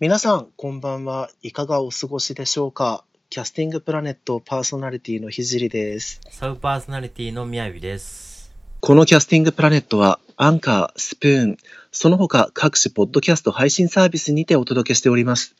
皆さん、こんばんは。いかがお過ごしでしょうか？キャスティングプラネットパーソナリティのひじりです。サブパーソナリティのみやびです。このキャスティングプラネットは、アンカー、スプーン、その他各種ポッドキャスト配信サービスにてお届けしております。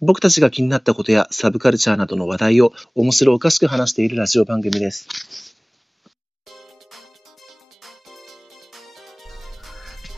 僕たちが気になったことやサブカルチャーなどの話題を面白おかしく話しているラジオ番組です。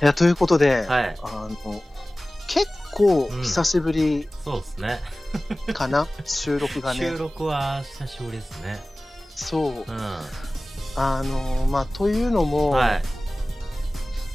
いや、ということで、はい。あの、結構久しぶりそうですね。かな、収録がね収。録は久しぶりですね。そうう。ん。あのまあというのも、はい。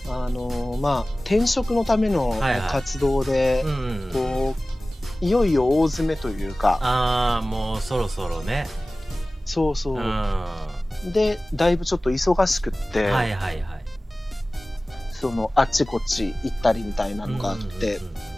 あのまあ転職のためのはいはい活動で、うん。こういよいよ大詰めというかああ、もうそろそろね。そうそうう、ん。はでだいぶちょっと忙しくって、いはいはい。そのあっちこっち行ったりみたいなのがあって、うんうんうん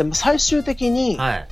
でも最終的に、うんはい。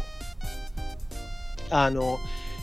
あの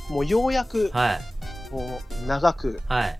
もうようやく、はい。もう長くはい。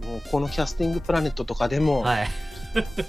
もうこのキャスティングプラネットとかでも、はい。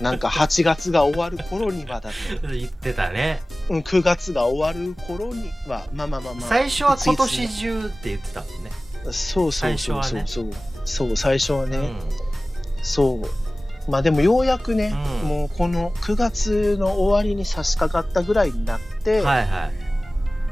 なんか8月が終わる頃にはだって 言ってたね。うん9月が終わる頃にはまあまあまあまあ最初は今年中って言ってたもんね。そうそうそうそうそう、そう最初はね、うん。そうまあでもようやくね、うんもうこの9月の終わりに差し掛かったぐらいになって、はいはい。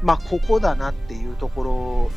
まあここだなっていうとこ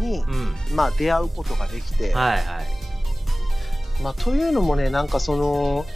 ろに、うん。まあ出会うことができて、はいはい。まあというのもねなんかその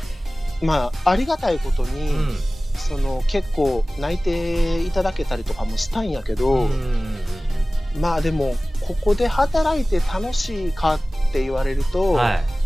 まあありがたいことに、うん。その結構泣いていただけたりとかもしたんやけど、うんまあでもここで働いて楽しいかって言われると、うん。はい。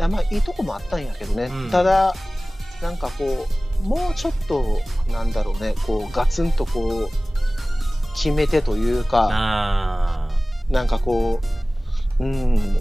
いやまあいいとこもあったんやけどね、うんただなんかこうもうちょっとなんだろうねこうガツンとこう決めてというかあなんかこううん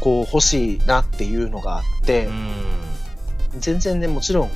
こう欲しいなっていうのがあって、あ。うん。全然ねもちろん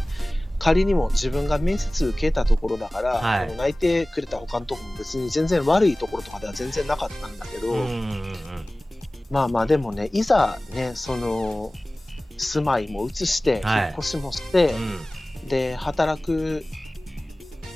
仮にも自分が面接受けたところだから、はいこの泣いてくれた他のところも別に全然悪いところとかでは全然なかったんだけど、うんうんうんまあまあでもねいざねその住まいも移して、はい引っ越しもしてう、ん。で働く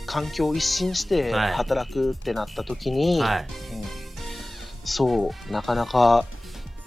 環境を一新してはい働くってなった時に、はい。うんそうなかなか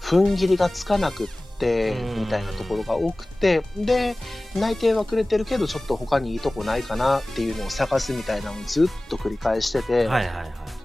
踏ん切りがつかなくってうんみたいなところが多くてで内定はくれてるけどちょっと他にいいとこないかなっていうのを探すみたいなのをずっと繰り返してて、はいはいはい。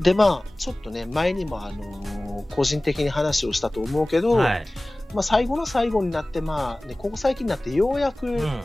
でまあちょっとね前にもあのー個人的に話をしたと思うけど、はい。まあ、最後の最後になってまあ、ね、ここ最近になってようやく、うん。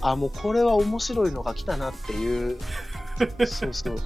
あもうこれは面白いのが来たなっていう。そうそう。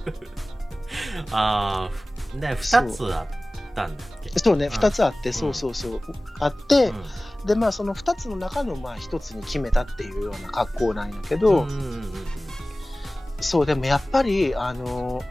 ああ、で、二つあったんだっけ？そうねん。2つあって、ん。そうそうそう。あって、うん。でまあその2つの中のまあ1つに決めたっていうような格好なんやけど、うんうんうんそうでもやっぱりあの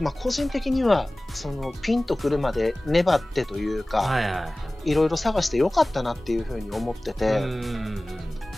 まあ個人的にはそのピンとくるまで粘ってというか、はいはいはいいろいろ探してよかったなっていうふうに思ってい。て。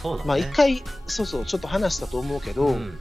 そうだね。まあ一回そうそうちょっと話したと思うけど、うん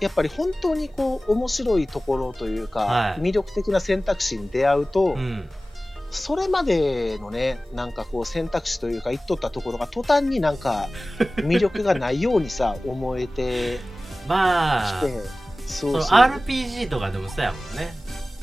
やっぱり本当にこう面白いところというか、はい魅力的な選択肢に出会うと、うん。それまでのねなんかこう選択肢というか言っとったところが途端になんか魅力がないようにさ 思えてまあ、きて、そそうのそう RPG とかでもそうやもんね。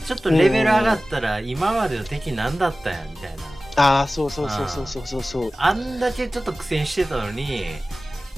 ちょっとレベル上がったら今までの敵何だったんやみたいな。ああそうそうそうそうそうそうそう、あんだけちょっと苦戦してたのに、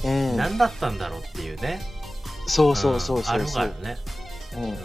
うん、何だったんだろうっていうね。そうそうそうんあるそう。そう、からね。うん。うん。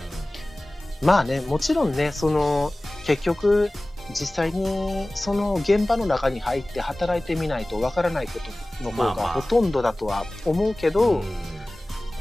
まあねもちろんねその結局実際にその現場の中に入って働いてみないとわからないことの方まあまあ。がほとんどだとは思うけど、うん。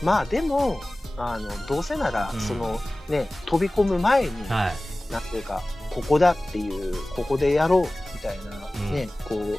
まあでもあのどうせなら、うんそのね飛び込む前に、はい。なんていうかここだっていうここでやろうみたいな、うんねこう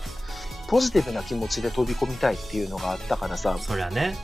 ポジティブな気持ちで飛び込みたいっていうのがあったからさそりゃね。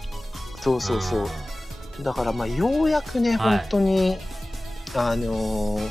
そうそうそう、だからまあようやくね、はい本当にあのー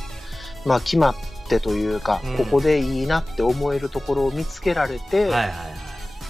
まあ決まってというか、うんここでいいなって思えるところを見つけられて、うんはいはいはい。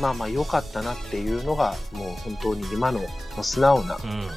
まあまあ良かったなっていうのがもう本当に今の素直なうん。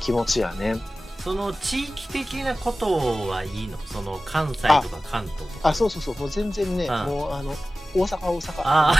気持ちやね。その地域的なことはいいの？その関西とか関東とか。あそうそうそう。もう全然ね、うん。もうあの大阪大阪。あ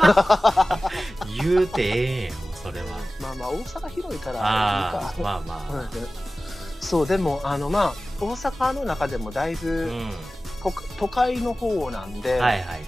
あ 言うてええんやそれは。まあまあ大阪広いからいまあまあ。うん。そうでもあのまあ大阪の中でもだいぶ、うん。都都会の方なんで、はいはいはい。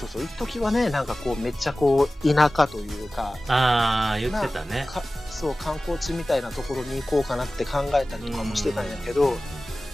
そうそう一時はねなんかこうめっちゃこう田舎というか。ああ言ってたね。かそう観光地みたいなところに行こうかなって考えたりとかもしてたんやけど、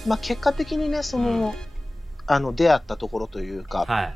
まあ、結果的にねその、うん。あの出会ったところというか、はい。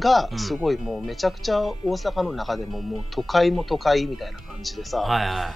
がうんすごいもうめちゃくちゃ大阪の中でももう都会も都会みたいな感じでさ、はいはいはい。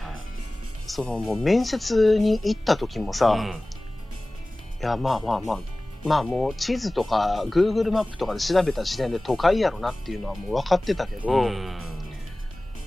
そのもう面接に行った時もさ、いうん。やまあまあまあまあもう地図とか Google マップとかで調べた時点で都会やろなっていうのはもう分かってたけど、うん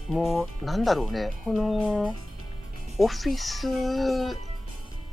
もうなんだろうね。このオフィス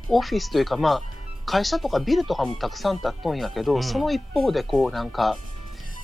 オフィスというかまあ会社とかビルとかもたくさん建っとんやけど、うん。その一方でこうなんか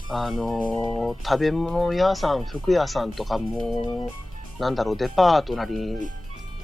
あのー食べ物屋さん服屋さんとかもなんだろうデパートなり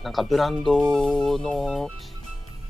なんかブランドの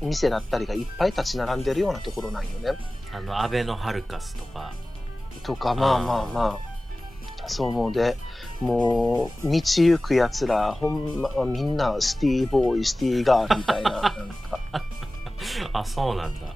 店だったりがいっぱい立ち並んでるようなところなんよね。あのアベノハルカスとか。とかまあまあまあ。そうでもう道行くやつらほんまみんなシティボーイシティガールみたいな なんか。あそうなんだ。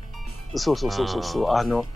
そうそうそうそうそう。あの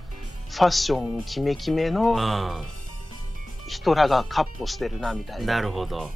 ファッションキメキメのう人らがカッポしてるなみたいんな。なるほど。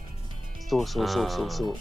そうそうそうそうそ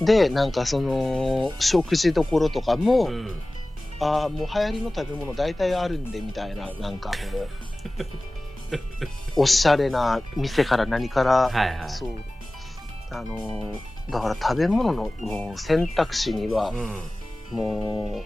う。でなんかその食事どころとかも、うん。ああもう流行りの食べ物大体あるんでみたいななんかこの おしゃれな店から何からはいはい。そう。あのーだから食べ物のもう選択肢にはうん。も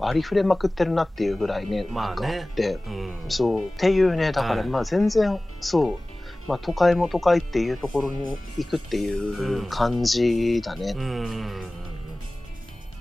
うありふれまくってるなっていうぐらいねまあね。って。うん。そう。っていうねだからはいまあ全然そう、まあ、都会も都会っていうところに行くっていう感じだね、うん。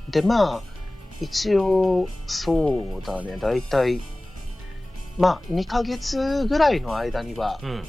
でまあ一応そうだね。大体まあ2ヶ月ぐらいの間にはうん。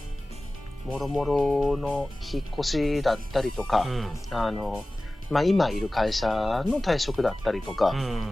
もろもろの引っ越しだったりとか、うん。あのまあ、今いる会社の退職だったりとか、うん。うん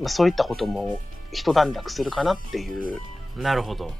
まあ、そういったことも一段落するかなっていううんなるほど。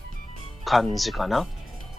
感じかな。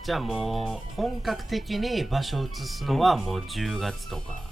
じゃあもう本格的に場所を移すのはもう10月とか、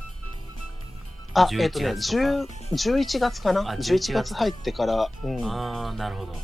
あ、11えっ、とね、月とか10 11月かな。あ ?11 11月入ってから、うん、ああなるほど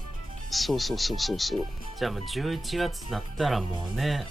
そうそうそうそうそう。じゃあもう11月になったらもうね、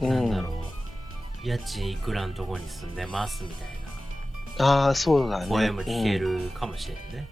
うん、なんだろう家賃いくらのとこに住んでますみたいああ、そうだね。な声も聞けうんるかもしれんね、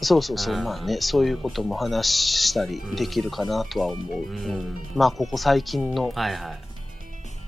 そうそうそう、うん。まあね、そういうことも話したりできるかなとは思う。うん。うん。まあ、ここ最近の、はいは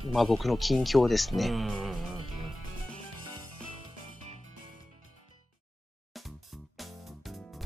い。まあ僕の近況ですね。うんうんうんうん。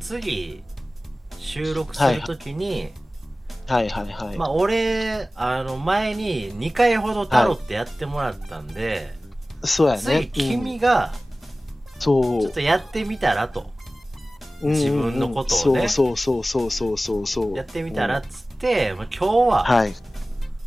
次収録するときに、はいはいはい。まあ俺あの前に2回ほどタロってやってもらったんで、そうやね。次うん君がそうちょっとやってみたらと、自分のことをねそうそうそうそうそうそうそう。やってみたらうんっつって、まあ、今日ははい。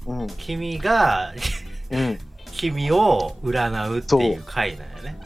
うん。君がうん。君を占うっていう回なんやね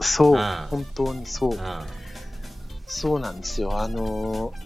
そう、うん本当にそうう。んそうなんですよ。あのー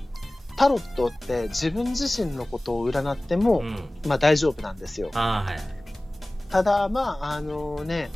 タロットって自分自身のことを占っても、うん。まあ大丈夫なんですよ。はいただ、まあ、あのね、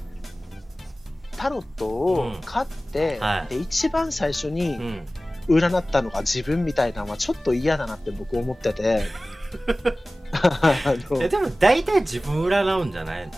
タロットを買って、はい。で一番最初うにん。占ったのが自分みたいなのはちょっと嫌だなって僕思ってて。でも大体自分占うんじゃないの？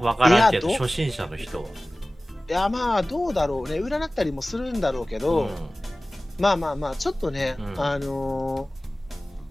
分からんけど初心者の人は、いやまあどうだろうね。占ったりもするんだろうけど、うんまあまあまあちょっとね、うん。あの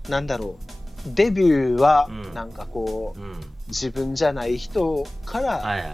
ーなんだろうデビューはうん。なんかこう、うん。自分じゃない人からはいは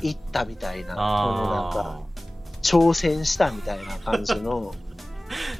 い。行ったみたいな、このなんあか挑戦したみたいな感じの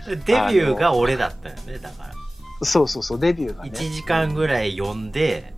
あ デビューが俺だったよねだから。そうそうそうデビューがね。1時間ぐらい読んで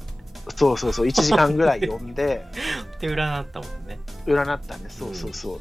そうそうそう1時間ぐらい読んで で占ったもんね。占ったねそうそうそ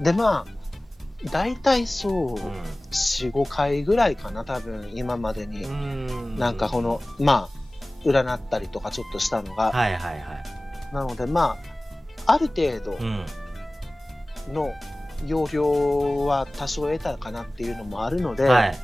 う、でまあ大体そう、45回ぐらいかな多分今までに、うんなんかこのまあ占ったりとかちょっとしたのが、はいはいはい。なのでまあある程度うん。の容量は多少得たかなっていうのもあるので、はい。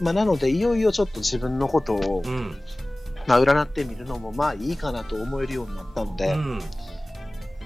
まあ、なのでいよいよちょっと自分のことをうん。まあ、占ってみるのもまあいいかなと思えるようになったので、うん。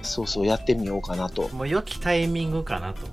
そうそうやってみようかなと。もう良きタイミングかなと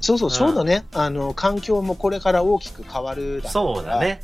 そうそううん。ちょうどね、あの環境もこれから大きく変わるだろそうだね。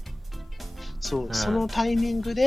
そう、ん。そのタイミングで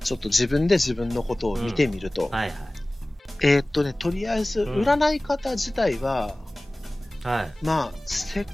ちょっと自分で自分のことを見てみると、いはい。えーっとねとりあえずうん。占い方自体は、はい。まあせっ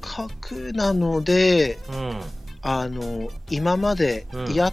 かくなのでうん。あの今までうん。やっ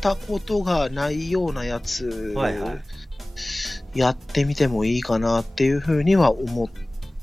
たことがないようなやつ、はいはいやってみてもいいかなっていうふうには思っ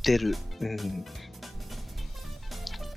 てる。うん。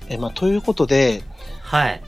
えまあ、ということではい。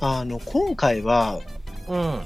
あの今回はうん。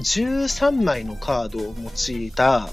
13枚のカードを用いた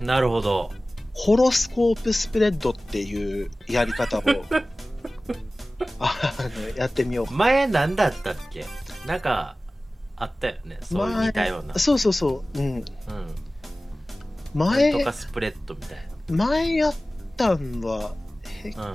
なるほど。ホロスコープスプレッドっていうやり方を あのやってみよう。か前なんだったっけ？なんかあったよね。そういう前似たような。そうそうそう、うん、うん前とかスプレッドみたい前やったんはヘなうん。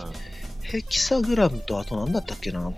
ヘキサグラムとあと何だったっけな？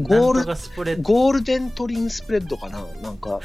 ゴールゴールデントリンスプレッドかな？なんか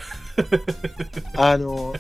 あの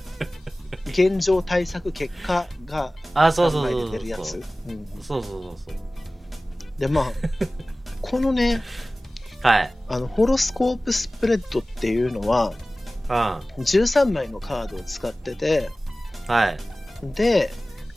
現状対策結果があそうそ3枚うそう。出てるやつ。そううん。そうそうそうそう。でまあこのねはい。あのホロスコープスプレッドっていうのはうん。13枚のカードを使っててはい。で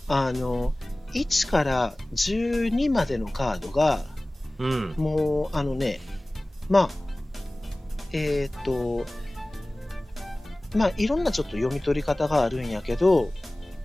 あの1から12までのカードがうん。もうあのねまあえっ、とまあいろんなちょっと読み取り方があるんやけど、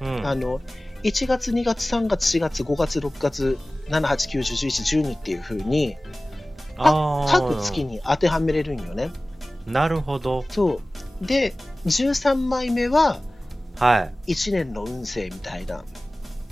うん。あの1月2月3月4月5月6月789101112っていう風にあー。各月に当てはめれるんよね。なるほど。そう。で13枚目ははい。1年の運勢みたいな。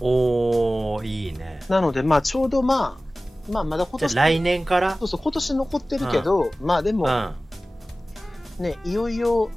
おーいいね。なのでまあちょうどまあまあまだ今年来年から？そうそう今年残ってるけど、まあでも、うん。ね、いよいよ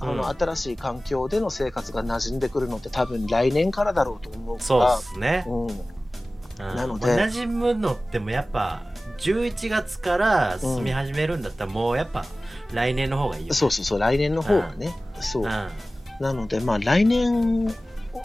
あの、うん。新しい環境での生活が馴染んでくるのって多分来年からだろうと思うかそうらですね、うん、うん。なので。馴染むのってもやっぱ11月から住み始めるんだったらもうやっぱ来年の方がいいよ、そうそうそう来年の方がね、そう。うんなのでまあ来年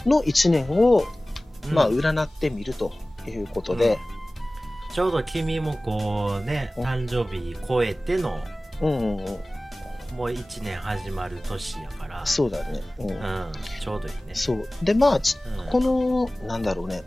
の1年を、うん。まあ占ってみるということで、ちょうど君もこうねうん。誕生日超えてのうんうんうん、もう1年始まる年やから。そうだね、うん。うん。ちょうどいいね。そう。でまあちうん。このなんだろうね。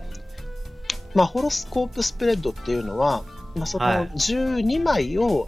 まあホロスコープスプレッドっていうのは、まあ、そのはい。12枚を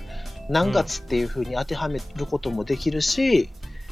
何月っていうふうに当てはめることもできるし、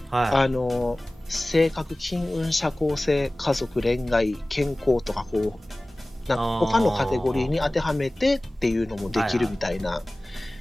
はあの性格金運社交性家族恋愛健康とかこうなんか他のカテゴリーに当てはめてっていうのもできるみたいな、い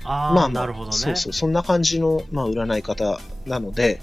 ああ、まあまあなるほどね。そうそうそんな感じの、まあ、占い方なので、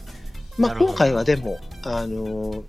まあ、今回はでもあの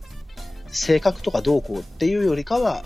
性格とかどうこうっていうよりかは、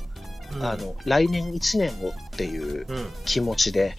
うん。あの来年1年をっていううん。気持ちで。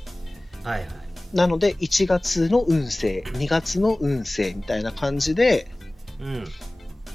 はいはい。なので1月の運勢2月の運勢みたいな感じで、うん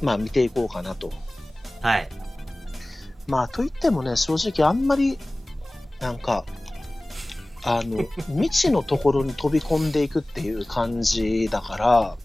まあ、見ていこうかなと。はい。まあといってもね正直あんまりなんかあの 未知のところに飛び込んでいくっていう感じだからはい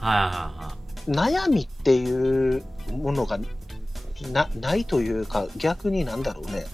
は悩みっていうものがなないというか逆になんだろうね。いはい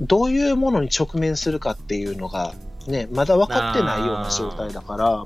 どういうものに直面するかっていうのがねまだ分かってないような状態だから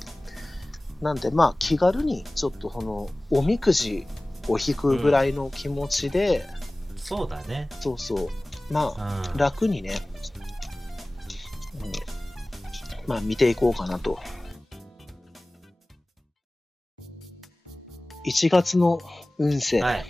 なんでまあ気軽にちょっとこのおみくじを引くぐらいの気持ちで、うんそうだね。そうそう。まあうん。楽にね、うん。まあ見ていこうかなと。1月の運勢。はい。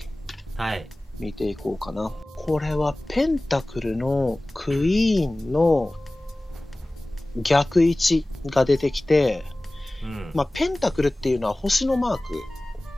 はい。見ていこうかな。これはペンタクルのクイーンの逆位置が出てきて、うんまあ、ペンタクルっていうのは星のマーク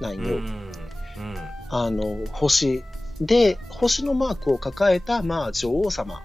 なんよ。うんうんあの星で星のマークを抱えた、まあ、女王様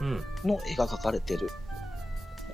うんの絵が描かれてる。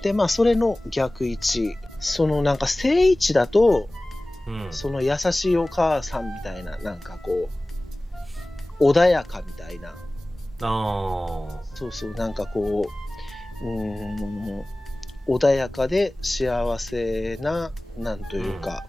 で、まあ、それの逆位置。そのなんか正位置だと、うんその優しいお母さんみたいな、なんかこう、穏やかみたいな。あそうそう、なんかこう、うーん、穏やかで幸せな、なんというか、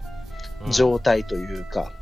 うん。状態というか、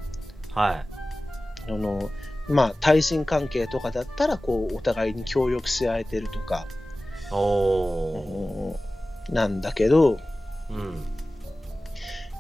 はい。あの、まあ、対人関係とかだったら、こう、お互いに協力し合えてるとか、おなんだけど、うん。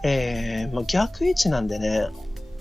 えーまあ、逆位置なんでね、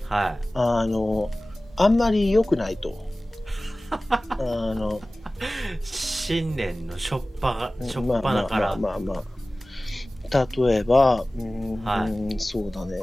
はい。あの、あんまり良くないと。あの、新年のしょっぱがしょっまあぱなから。まあまあまあ、例えば、うーん、はそうだね、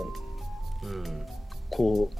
うん。こ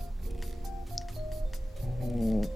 う、うん、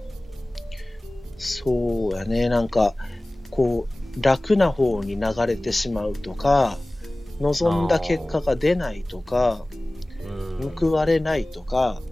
そうやね、なんか、こう、楽な方に流れてしまうとか、望んだ結果が出ないとか、うん。報われないとか、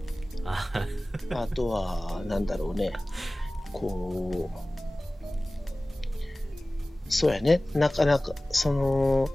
ああとは、なんだろうね、こう、そうやね、なかなか、その、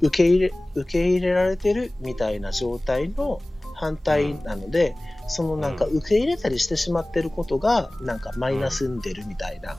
受け入れ、受け入れられてるみたいな状態の反対なので、そのなんかうん。受け入れたりしてしまってることが、なんかマイナスに出るみたいな。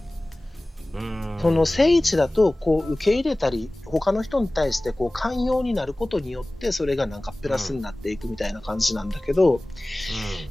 うん。その正位置だと、こう受け入れたり、他の人に対してこう寛容になることによって、それがなんかプラスになっていくみたいな感じなんだけど、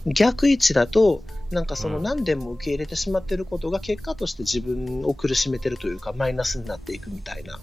逆位置だと、なんかそのうん何でも受け入れてしまってることが結果として自分を苦しめてるというか、マイナスになっていくみたいな。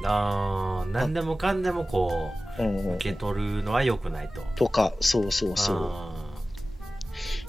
うん、あー何でもかんでもこうんううん受け取るのは良くないととか、そうそうそう、あ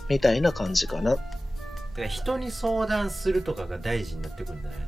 みたいな感じかな。ーだから人に相談するとかが大事になってくるんじゃない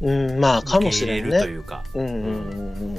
うん、まあ、かもしれんね。受け入れるというかうんうんうんうん。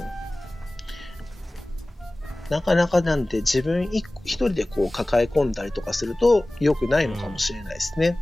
なかなかなんで自分一人でこう抱え込んだりとかすると良くないのかもしれないですね。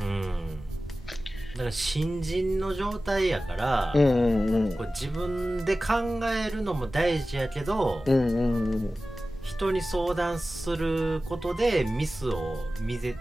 うんだから新人の状態やから、うんうんうん。こう自分で考えるのも大事やけど、うんうんうん。人に相談することでミスを未然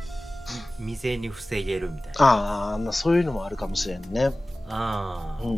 未然に防げるみたいなああ、まあそういうのもあるかもしれんね。あーうん。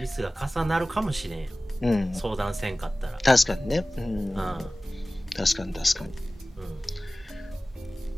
ミスが重なるかもしれんようん。相談せんかったら確かにね。うん。うん、うん確かに確かに。っ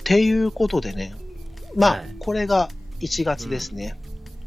ていうことでね。まあ、はいこれが1月ですね。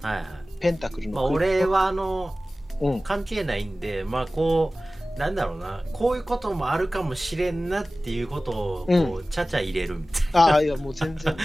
はいはいペンタクルの。まあ俺、はあのうん。関係ないんでまあこうなんだろうなこういうこともあるかもしれんなっていうことをこう、ちゃちゃ入れるみたいああ、いや、もう全然。い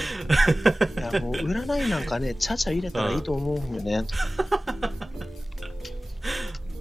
や、もう占いなんかね、ちゃちゃ入れたらいいと思うんよね。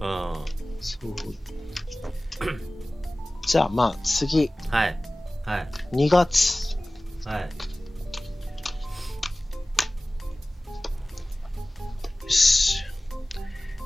な うんそう。じゃあ、まあ、次、はい。はい。2月。はい。よし。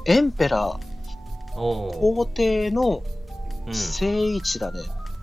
エンペラー、皇帝のうん。正位置だね。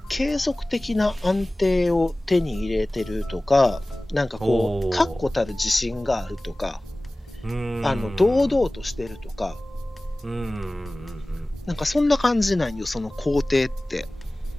継続的な安定を手に入れてるとか、なんかこう、確固たる自信があるとか、あの、堂々としてるとか、うんうんうんうんなんかそんな感じなんよ、その皇帝って。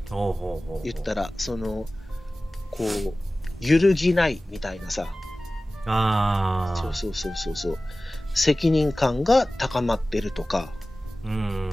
ほうほうほう言ったら、その、こう、揺るぎないみたいなさ、ああそうそうそうそうそう、責任感が高まってるとか、うんうんうん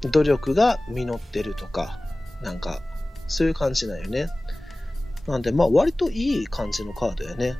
努力が実ってるとか、なんか、そういう感じなんよね。なんで、まあ、割といい感じのカードやね。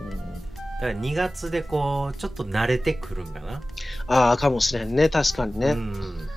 うん、だから2月でこうちょっと慣れてくるんかな。ああ、かもしれんね。確かにね。うん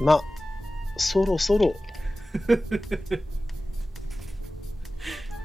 うん。まあ、そろそろ、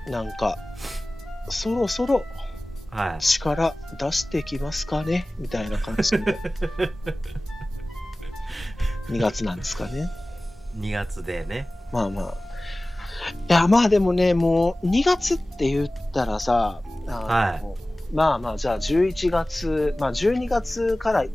なんか、そろそろ。はい。力出してきますかね。みたいな感じの2 月なんですかね。2月でね。まあまあ。いや、まあでもね、もう2月って言ったらさ、あのはいまあまあ、じゃあ11月、まあ12月から、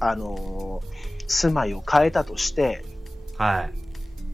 あのー住まいを変えたとして、はい。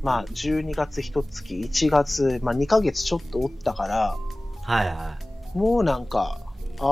まあ12月一月、1月、まあ2ヶ月ちょっとおったから、はいはもうなんか、ああ、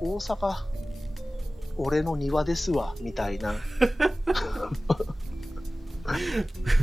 大阪、俺の庭ですわ、みたいな。い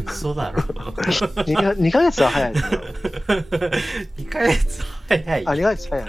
嘘だろ。2, か2ヶ月は早いな。2ヶ月早い。あ、2ヶ月早い。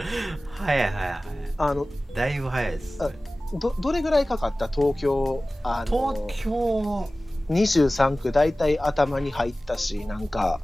早い早い早あの、いだいぶ早いです。ねど、どれぐらいかかった？東京、あの、東京。23区大体頭に入ったし、なんか、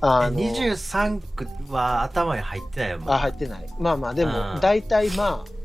あの、23区は頭に入ってないよもうあ、入ってない。まあまあ、でもう、ん。大体まあ、うん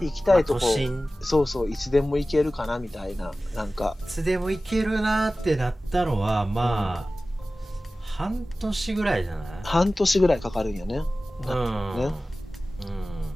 行きたいとこまあそうそういつでも行けるかなみたいななんか。いつでも行けるなってなったのはまあ、半年ぐらいじゃない？半年ぐらいかかるんやね。うん。ね。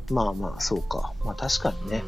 うん。まあまあそうか。まあ確かにね、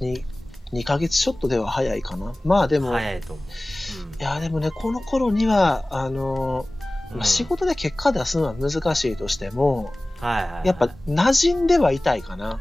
うに2ヶ月ちょっとでは早いかな。まあでんも、い早いと思う、やでもねこの頃にはあのうん。まあ仕事で結果出すのは難しいとしても、はいはいはい。やっぱ馴染んではいたいかな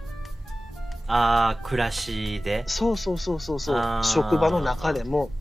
ああ暮らしで？そうそうそうそうそう。職場の中でも。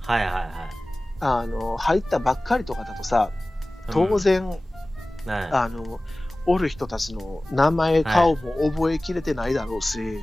はいはいはい。あの入ったばっかりとかだとさ当然、うんはい。あのおる人たちの名前顔も覚えきれてないだろうし、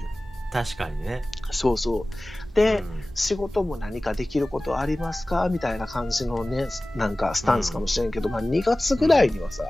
確かにね。そうそう。で、うん。仕事も何かできることありますか？みたいな感じのねなんかスタンスかもしれんけど、まあ、2月ぐらいにはさ、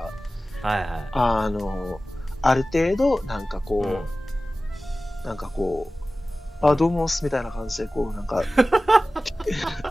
はいはあのある程度なんかこい、う、うんなんかこうあどうもっすみたいな感じでこうなんか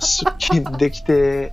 出勤できて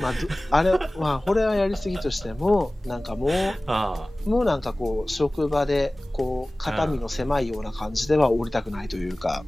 まあ、どあれまあこれはやりすぎとしてもなんかもうあもうなんかこう職場でこう肩身の狭いような感じでは降りたくないというか、あ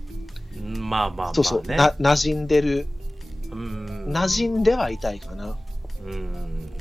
うんまあまあまあね。そうそう、な馴染んでる。うん。馴染んではいたいかな。うん。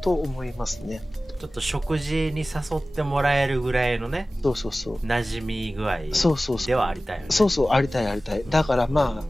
と思いますねちょっと食事に誘ってもらえるぐらいのねそうそうそう。馴染み具合そうそうそう。ではありたいよね。そうそうありたいありたい。だからまあ、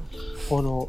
この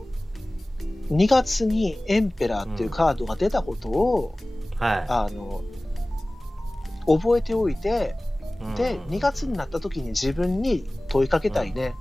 2月にエンペラーっていうカードが出たことを、うんはあの覚えておいていで2月になった時に自分に問いかけたいね、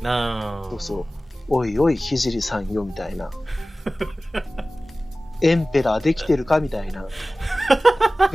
なそうそう。おいおい聖さんよみたいな エンペラーできてるかみたいな。の あ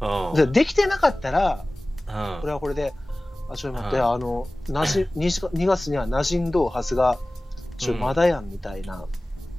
の。うんでできてなかったらうん。これはこれであちょっと待って、うん。あのなじ 2, 2月には馴染んどうはずがちょうんまだやんみたいな、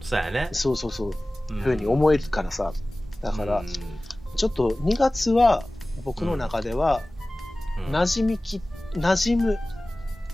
そうやね。そうそうそううんふうに思えるからさ。だから、うん。ちょっと2月は僕の中ではうん。馴染みき馴染む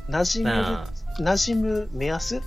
馴染むな馴染む目安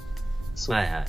そう、はいはい。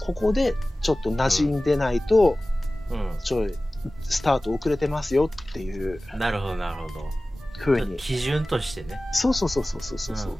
ここでちょっと馴染んでないと、うちょいスタート遅れてますよっていう。んなるほどなるほど。ふうに。基準としてね。そうそうそうそうそうそうそう、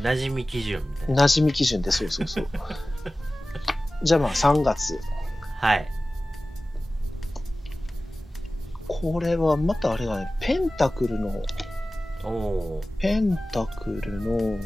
馴染み基準みたいな。馴染み基準でそうそうそう。じゃあまあ3月。はい。これはまたあれがね。ペンタクルのペンタクルの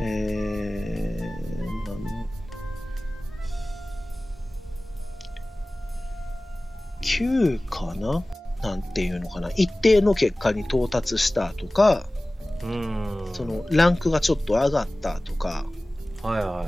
え9かな？なんていうのかな？一定の結果に到達したとかーうん。そのランクがちょっと上がったとか。はいはいはい。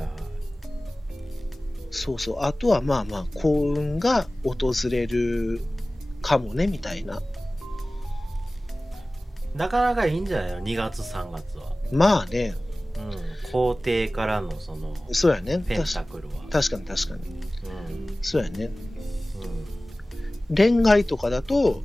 そうそう。あとはまあまあ幸運が訪れるかもねみたいな。なかなかいいんじゃないの？2月3月は。まあね。うん。皇帝からのそのそうやね。ペン確タクルは。確かに確かに。うん。そうやね。う恋愛とかだと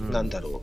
ん。なんだろ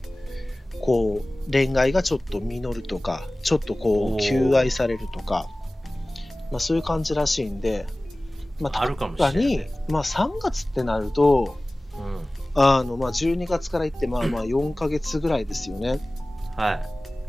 う、こう、恋愛がちょっと実るとか、ちょっとこう、求愛されるとか、まあそういう感じらしいんで、まあるかもしれないねまあ3月ってなると、うん。あの、まあ12月から行って、まあ まあ4ヶ月ぐらいですよね。はい。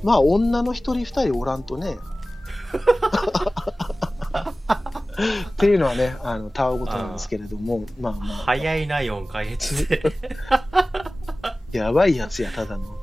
まあ女の一人二人おらんとね、っていうのはね、あの、たわごとなんですけれども、まあまあ、早いな4ヶ月でやばいやつや、ただの。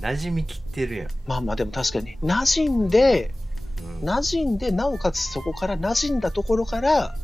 馴染みきってるやん、まあまあでも確かに、馴染んで、うん。馴染んでなおかつそこから馴染んだところから、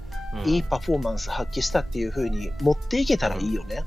うん。いいパフォーマンス発揮したっていう風に持っていけたらいいよね、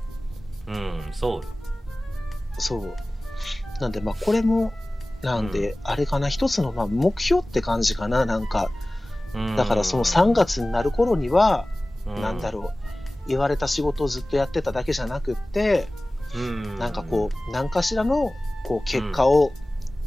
うんそうよ。そう。なんでまあこれもなんで、あれかな一つのまあ目標って感じかななんか。うん。だからその3月になる頃には、うなんだろう言われた仕事をずっとやってただけじゃなくって、うん。なんかこう何かしらのこう結果を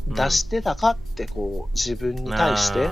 出してたかってこう自分に対して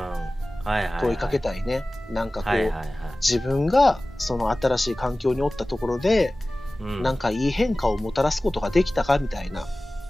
問いかけたたいね、なんかこう、はいはいはい。自分がその新しい環境におったところで、うん。なんかいい変化をもたらすことができたかみたいな。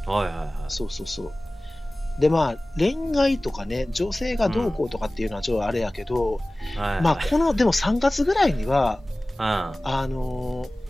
はいはいはい。そうそうそう。でまあ恋愛とかね、女性がどうこうとかっていうのはちょっとあれやけど、はいはいまあこのでも3月ぐらいには、ああのー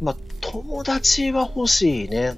まあ、友達は欲しいね。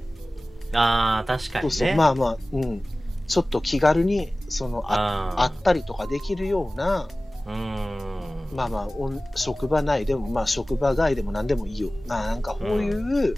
あー確かにねそうそう。まあまあ、うん。ちょっと気軽に、その、ああ会ったりとかできるような、うーんまあまあ、おん職場内でも、まあ職場外でも何でもいいよ。まあなんかこういう、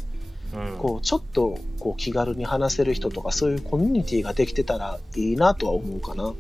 うんこう、ちょっと、こう気軽に話せる人とか、そういうコミュニティができてたらいいなとは思うかな。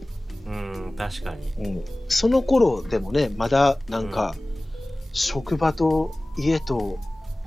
うん確かにうん。その頃でもね、まだなんか、職場と家と、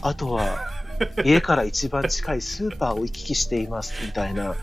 あとは、家から一番近いスーパーを行き来しています、みたいな。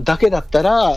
だけだったら、い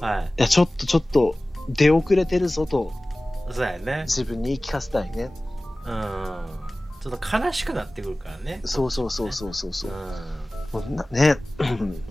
はいや、ちょっとちょっと、出遅れてるぞと、そうやね自分に言い聞かせたいね。うんちょっと悲しくなってくるからねそうそうそうそうそうそうう。んね。うん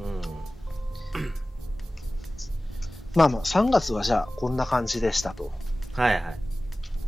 まあまあ、3月はじゃあ、こんな感じでしたとはいは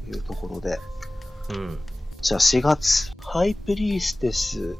いいうところで。うんじゃあ4月、ハイプリーステス、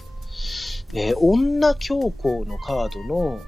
えー女教皇のカードの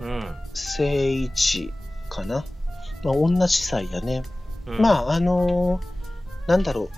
うん正位置かな。まあ、女司祭やね。うんまあ、あのーなんだろう。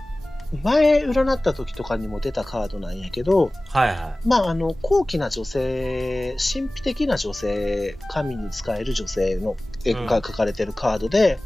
前占った時とかにも出たカードなんやけど、はいはまあ、あの、高貴な女性、神秘的な女性、神に使える女性の絵が描かれてるカードで、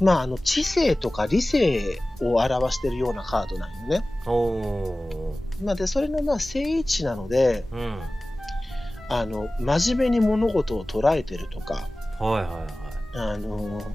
いまあ、あの、知性とか理性を表してるようなカードなんよね。うんおまあ、で、それの、まあ、正位置なので、ーうん。あの、真面目に物事を捉えてるとか、はいはいはい。あのー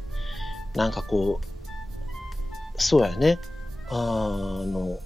なんかこう、そうやね。あの、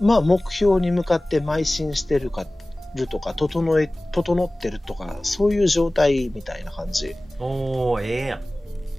まあ、目標に向かって邁進してるか、るとか、整え、整ってるとか、そういう状態みたいな感じ。おおええやん。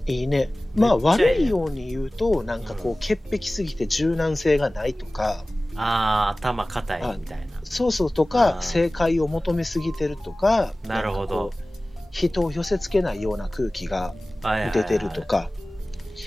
いいね。まあ、悪いように言うと、なんかこう、潔癖すぎて柔軟性がないとか、あー頭硬いみたいな。そうそうとあか、ー。正解を求めすぎてるとか、なるほど。人を寄せ付けないような空気がはいはいはい。出てるとか、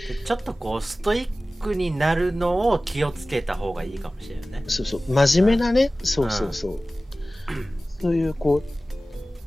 でちょっとこうストイックになるのを気をつけた方がいいかもしれないねそうそう、真面目なね、そうそうそう。そういう、こう、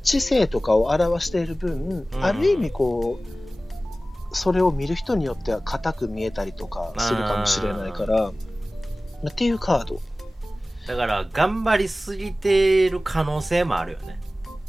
知性とかを表している分、うんある意味こう、それを見る人によっては硬く見えたりとかするかもしれないから、まあっていうカード。だから頑張りすぎてる可能性もあるよね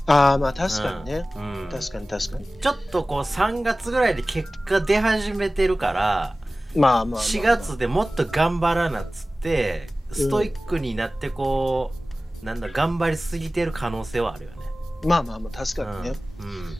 ああ、まあ確かにね。うん、うん確かに確かに。ちょっとこう3月ぐらいで結果出始めてるからまあまあまあまあ。4月でもっと頑張らなっつってストイックになってこう、なんだ頑張りすぎてる可能性はあるよね。まあまあまあ確かにね。うん。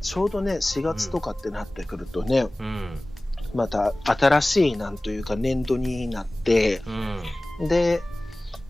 ちょうどね、4月とかってなってくるとね、うん。また新しいなんというか年度になって、うん。で、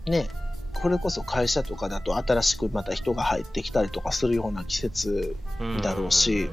ね、これこそ会社とかだと新しくまた人が入ってきたりとかするような季節、うん。だろうし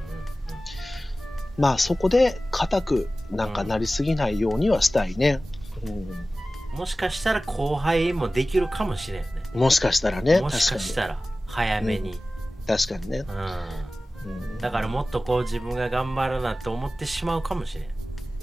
まあそこで硬くなんかなりすぎないようにはしたいね。うん。もしかしたら後輩もできるかもしれんよね。もしかしたらね、もし確かしたら早めに、確かにね。うん。うん。だからもっとこう自分が頑張らなって思ってしまうかもしれん、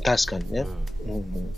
確かにね。うん。うん。うん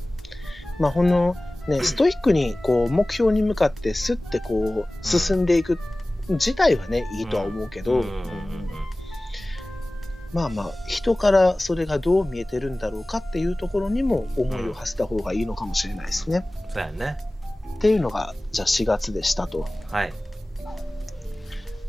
まあ、ほんの、ね、ストイックにこう目標に向かってスッてこう進んでいく自体はね、いいとは思うけど、うんうんまあまあ、人からそれがどう見えてるんだろうかっていうところにも思いを馳せた方がいいのかもしれないですね。うんそうやねっていうのが、じゃあ4月でしたと。はい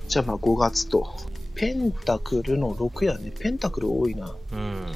じゃあまあ5月と。ペンタクルの6やね。ペンタクル多いな。うん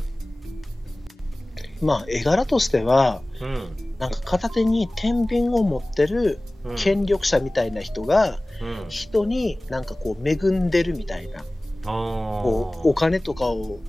まあ、絵柄としては、うんなんか片手に天秤を持ってるうん権力者みたいな人が、うん人になんかこう恵んでるみたいな、こうおお金とかを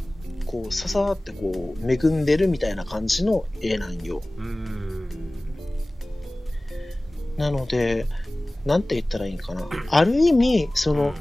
こうささってこう恵んでるみたいな感じの絵なんよ。うんなので、なんて言ったらいいんかな。ある意味、その、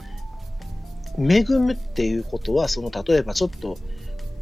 恵むっていうことは、その例えばちょっと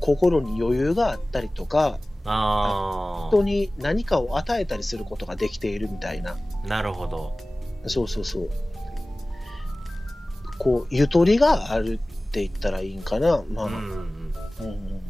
心に余裕があったりとか、あ人に何かを与えたりすることができているみたいな。あなるほどそうそうそう。こう、ゆとりがあるって言ったらいいんかな。まあ、うんうん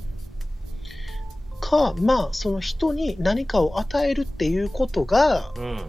か、まあ、その人に何かを与えるっていうことが、うん。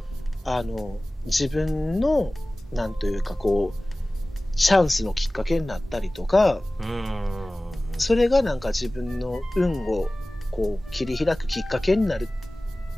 あの、自分の、なんというか、こう、チャンスのきっかけになったりとか、うん。それがなんか自分の運を、こう、切り開くきっかけになる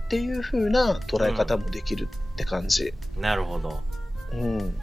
っていう風な捉え方もできるって感じ。なるほど。うん。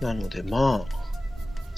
なのでまあ、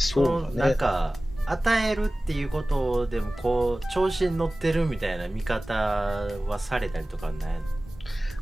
その。なんか与えるっていうことでもこう調子に乗ってるみたいな見方はされたりとかない？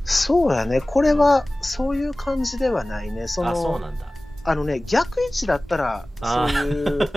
そうやね。これはそういう感じではないね。そのあそうなんだあのね、逆位置だったら、そうあいう、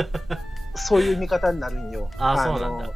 そういう見方になるんよ。あのそうなんだ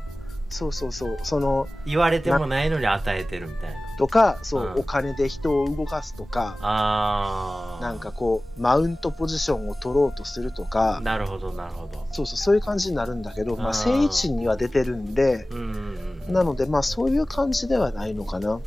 そうそうそう。その、言われてもないのに与えてるみたいな。とか、そう、うん。お金で人を動かすとか、あー。なんかこう、マウントポジションを取ろうとするとか、なるほどなるほど。そうそう、そういう感じになるんだけど、まあ、正位置には出てるんで、うんなので、まあ、そういう感じではないのかな。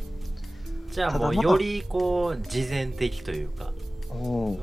じゃあ。もうよりこう事前的というか、うん。う。ん。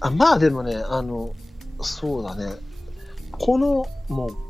あまあ、でもね、あの、そうだね。この、もう、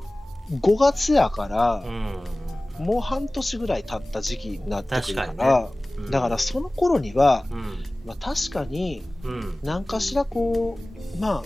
5月やから、うん。もう半年ぐらい経った時期になってくるから、確かうん。だからその頃には、うん。まあ、確かにうん。何かしらこうま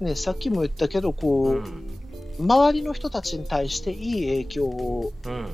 あねさっきも言ったけどうこう、ん。周りの人たちに対していい影響をうん。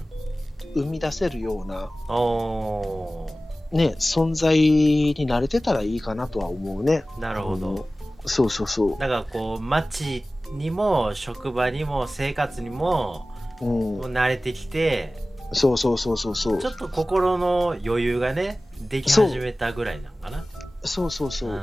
生み出せるようなおね存在になれてたらいいかなとは思うね。ーなるほど。そうそうそう。だからこう街にも職場にも生活にもうん。慣れてきてそうそうそうそうそう。ちょっと心の余裕がねでき始めたぐらいなのかな。そうそうそう、ん。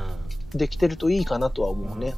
できてるといいかなとは思うね。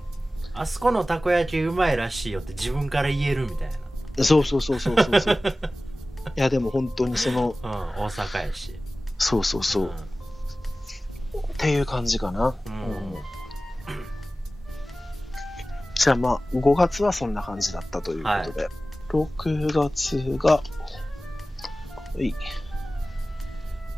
あそこのたこ焼きうまいらしいよって自分から言えるみたいそうそうそうそうそうそう。いやでも本当にそのな、うん、大阪やし。そうそうそう、っていう感じかな。うん。うんじゃあまあ、5月はそんな感じだったということで、6月が、はい。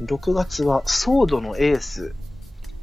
6月は、ソードのエース。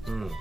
うん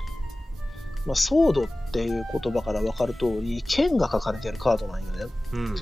まあ、ソードっていう言葉から分かる通り、剣が書かれてるカードなんよね。うん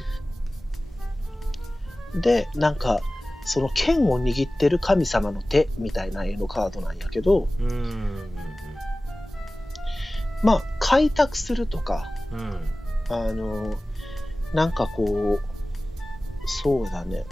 で、なんか、その剣を握ってる神様の手みたいな絵のカードなんやけど、うんうんまあ、開拓するとか、うん。うんあの、なんかこう、そうだね。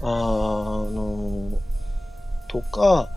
あの、とか、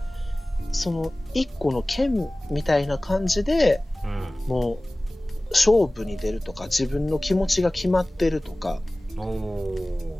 その一個の剣みたいな感じでうん。もう勝負に出るとか自分の気持ちが決まってるとか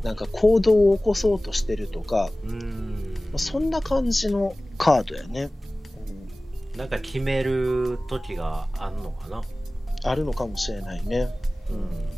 なんか行動を起こそうとしてるとかうん。そんな感じのカードやね、うんなんか決める時があんのかな？あるのかもしれないね。うん。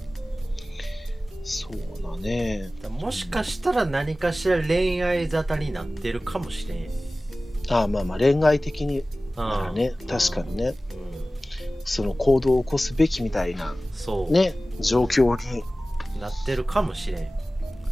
そうだね。もしかしたら何かしら恋愛沙汰になってるかもしれん。ああまあまあ恋愛的にならねうん確かにね。うん。その行動を起こすべきみたいなそう、ね状況に。なってるかもしれん、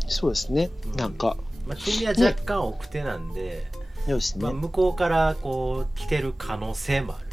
そうですね。うん。なんか。まあ、君は若干奥手なんで、ね、まあ、向こうからこう来てる可能性もある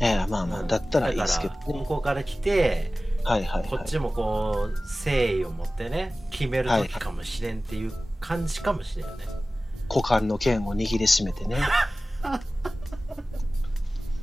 いやまあまあだったらいいですけどね。向こうから来てはいはいはい。こっちもこう誠意を持ってね決める時かもしれんっていう感じかもしれんよね、股間の剣を握りしめてね。っ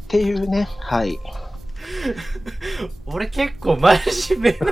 ていうね。はい。俺結構真面目な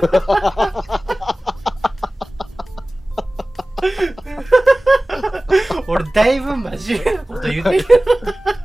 俺だいぶ真面目なこと言ってるす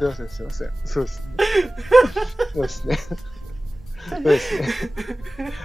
いませんすいません。そうですね。そうですね。そうですね。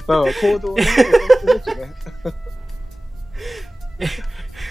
まあまあ行動をね。す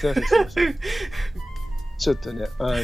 いませんすいませんちょっとねあのい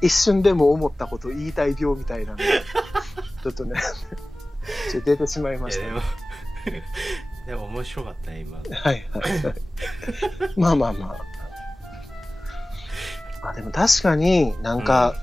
一瞬でも思ったこと言いたい病みたいなんでちょっとねちょっと出てしまいました。ねでも面白かったね今はいはいはい。まあまあまあ。まあでも確かになんか、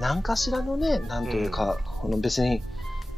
何かしらのね、なんというか、この別に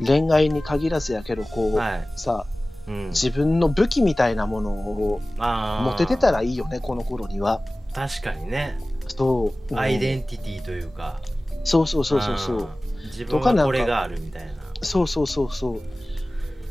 恋愛に限らずやけど、こう、はい、さ、うん、自分の武器みたいなものを持ててたらいいよね、この頃には。確かにねそう。うんアイデンティティというかそうそうそうそうそう。ん自分はこれがあるみたいなそうそうそうそう。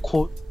こう、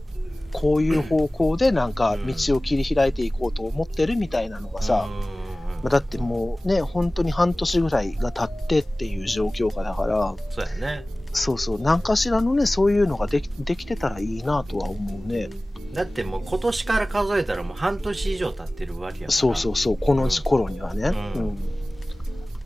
こういう方向でなんか道を切り開いていこうと思ってるみたいなのがさ、うんまあだってもうね、本当に半年ぐらいが経ってっていう状況下だから、そうやね。そうそう、何かしらのね、そういうのができできてたらいいなとは思うね。だってもう今年から数えたらもう半年以上経ってるわけやから。そうそうそう、この頃にはね。ううん。ん。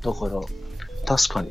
だから、確かに、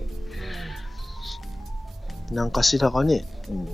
何かしらがね、うん、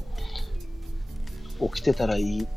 起きてたらいい。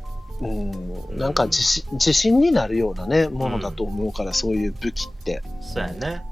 うん、なんか自信自信になるようなね、ものだと思うから、そういう武器って、うん、そうやね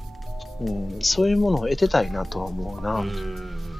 うん。そういうものを得てたいなとは思うな。うん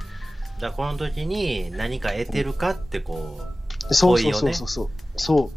だこの時に何か得てるかってこそうそう遠いよねそうそうそう。そ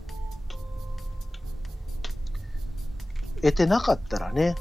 う。得てなかったらね、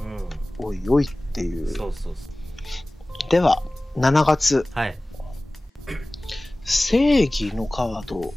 う、うん、おいおいっていう。そうそうそうでは、7月、はい正義のカード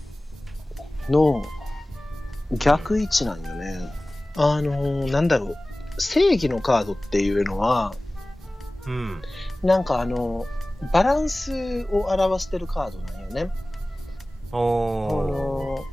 の逆位置なんよね。あのーなんだろう。正義のカードっていうのは、うんなんかあの、バランスを表してるカードなんよね。あおの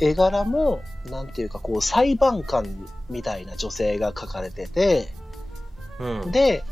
絵柄も、なんていうか、こう、裁判官みたいな女性が描かれてて、ーうんで、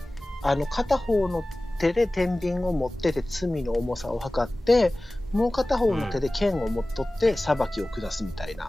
あの、片方の手で天秤を持ってて罪の重さを測って、もう片方の手で剣を持っとって裁きを下すみたいな。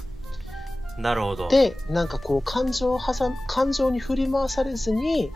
なるほど。で、なんかこう、感情を挟む、感情に振り回されずに、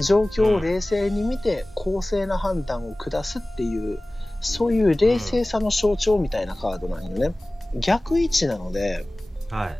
状況を冷静に見て、公正な判断を下すっていう、そういう冷静さの象徴みたいなカードなんよね。逆位置なので、はい。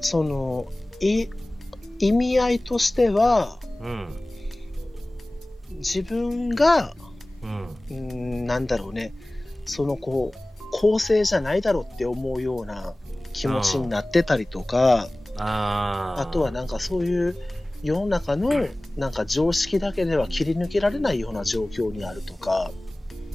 その、い意味合いとしては、うん自分が、うんなんだろうね、そのこう、公正じゃないだろうって思うような気持ちになってたりとか、あー。あとはなんかそういう世の中のなんか常識だけでは切り抜けられないような状況にあるとか、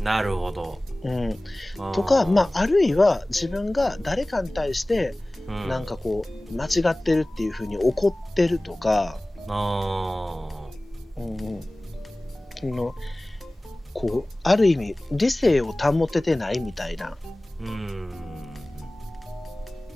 なるほど。うん、とか、まあ、あるいは自分が誰かに対してうん。なんかこう間違ってるっていうふうに怒ってるとか、あうんうん、そのこうある意味理性を保ててないみたいな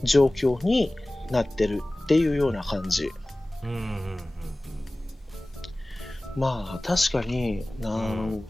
状況になってるっていうような感じ。うんうんうんまあ確かにな、うん。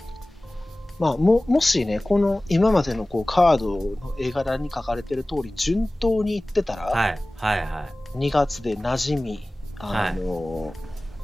まあももしねこの今までのこうカードの絵柄に書かれてる通り順当にいってたら、はいはいは2月で馴染みあの、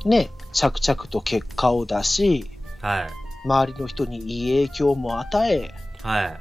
ね着々と結果を出しいはい。周りの人にいい影響も与えはい。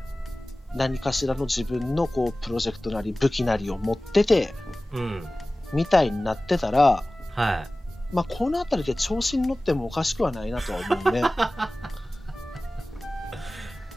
何かしらの自分のこうプロジェクトなり武器なりを持っててうん。みたいになってたらはい。まあこの辺りで調子に乗ってもおかしくはないなとは思うね。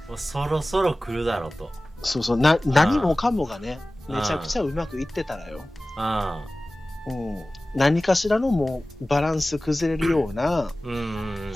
もうそろそろ来るだろうと。そうそう。な何もかもがねうん。めちゃくちゃうまくいってたらよ、あうん、何かしらのもうバランス崩れるような、うんうんうんう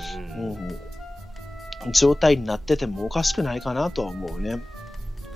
うんん、状態になっててもおかしくないかなとは思うね。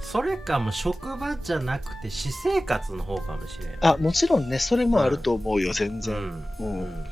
それかもう職場じゃなくて私生活の方かもしれんあもちろんねそれもあると思うよ全然、うん。うん。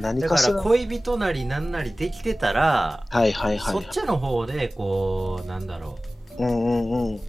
何だかかしら。ら恋人なりなんなりできてたら、はいはいはいそっちの方でこうなんだろう。んうんうん。う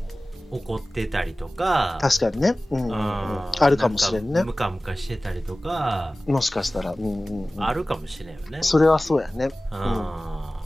怒ってたりとか。確かにね、うんうんうん、ああるかもしれんね。ムカムカしてたりとか、もしかしたら、うんうんうん、あるかもしれんよね。それはそうやね。あ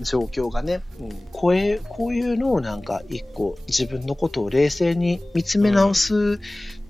状況がね、うん、こういうこういうのをなんか一個自分のことを冷静に見つめ直す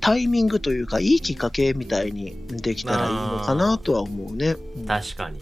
タイミングというか、いいきっかけみたいにできたらいいのかなとは思うね、確かに。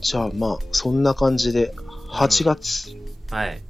じゃあまあそんな感じで8月、はい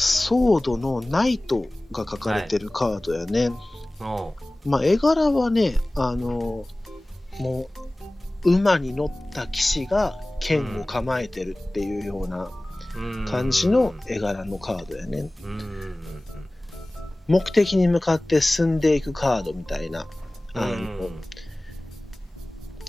ソードのナイトが書かれてるカードやね、おまあ絵柄はねあのもう馬に乗った騎士が剣を構えてるっていうようなう感じの絵柄のカードやね、目的に向かって進んでいくカードみたいな、うん。あの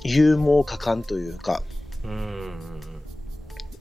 勇猛果敢というか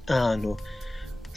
あの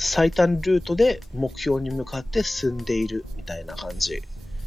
最短ルートで目標に向かって進んでいるみたいな感じ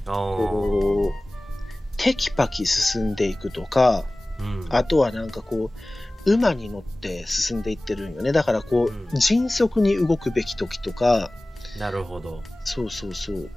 おこうテキパキ進んでいくとかうんあとはなんかこう馬に乗って進んでいってるんよねだからこう、うん迅速に動くべき時とかなるほどそうそうそう。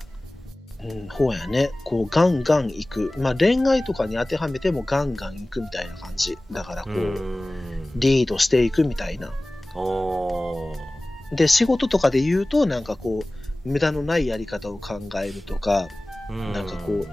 うん、ほうやね。こう、ガンガン行く。まあ、恋愛とかに当てはめてもガンガン行くみたいな感じ。だから、こうう、んリードしていくみたいな。おーで、仕事とかで言うと、なんかこう、無駄のないやり方を考えるとか、うん。なんかこう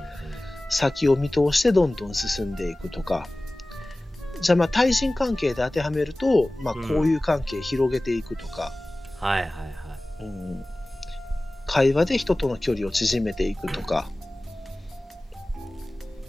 先を見通してどんどん進んでいくとか。じゃあまあ対人関係で当てはめると、まあこういう関係広げていくとか、はいはいはい。うん、会話で人との距離を縮めていくとか、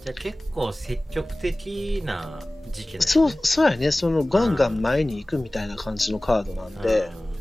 じゃあ結構積極的な時期ね。そう、そうやね、そのガンガン前に行くみたいな感じのカードなんで、うん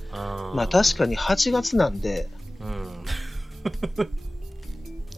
まあ確かに8月なんで、うん。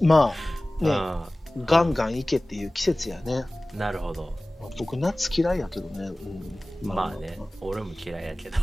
まあね、あガンガン行けっていう季節やね。ーなるほど。まあ僕夏嫌いやけどね。うん、まあ。ね。俺も嫌いやけど。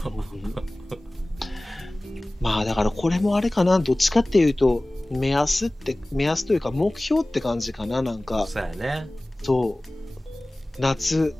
まあだからこれもあれかな、どっちかっていうと、目安って、目安というか目標って感じかな、なんか。そうやね。そう。夏、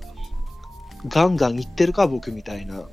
ガンガン行ってるか、僕みたいな。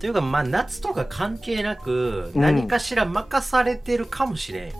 というかまあ夏とか関係なくうん。何かしら任されてるかもしれん、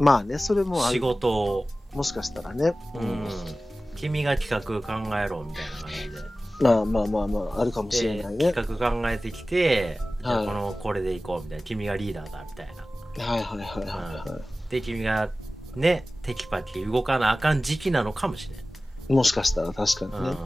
まあね、それもあ仕る事を、もしかしたらね。うん、君が企画考えろみたいな感じで。まあまあまあまあ、あるかもしれでないね。企画考えてきて、じゃはい。あこのこれでいこうみたいな。君がリーダーだみたいな。はいはいはいはいはで君がねテキパキ動かなあかん時期なのかもしれん、い。もしかしたら確かにね。うん。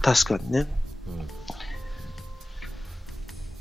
確かにね。うんうん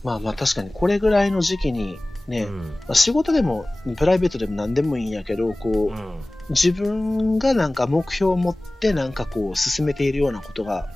まあまあ確かにこれぐらいの時期にね、うん。まあ仕事でもプライベートでも何でもいいんやけど、こう、うん。自分がなんか目標を持ってなんかこう進めているようなことが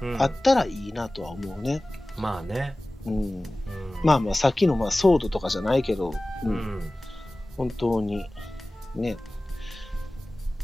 うん。あったらいいなとは思うね。まあね、うん。うん、まあまあさっきのまあソードとかじゃないけど、ううんん。本当にね、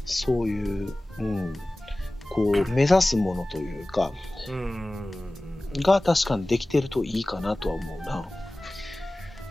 そういう、うん、こう 目指すものというか、うんが確かにできてるといいかなとは思うな。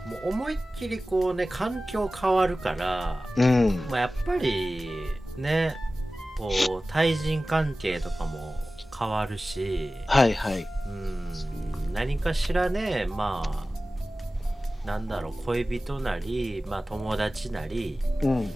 もう思いっきりこうね環境変わるから、うん。まあ、やっぱりねこう対人関係とかも変わるし、はいはい。うん、何かしらねまあなんだろう恋人なり、まあ、友達なり、うん。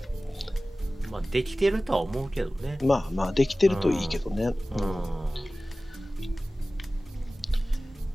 まあ、できてるとは思うけどね。まあまあできてるといいけどね。ううんん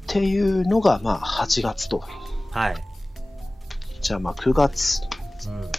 っていうのがまあ8月と。はい、じゃあまあ9月。うん、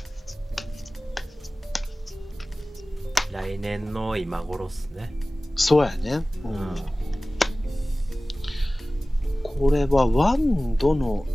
来年の今頃っすね。そうやね。うん。うんこれはワンドの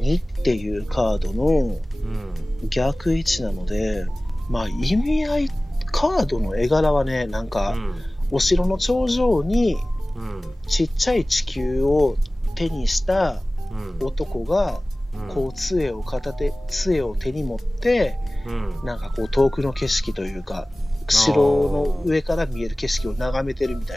2っていうカードのうん逆位置なので、まあ意味合い、カードの絵柄はね、なんうか、んお城の頂上にうんちっちゃい地球を手にしたうん男が、うんこう杖を片手、杖を手に持って、うんなんかこう遠くの景色というか、城の上から見える景色を眺めてるみた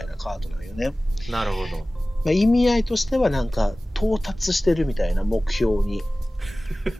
いなカードなんよね。なるほど。まあ、意味合いとしてはなんか到達してるみたいな目標に。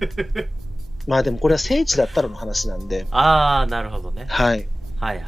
まあでもこれは聖地だったらの話なんで、ああ、なるほどね。はい。はいはい。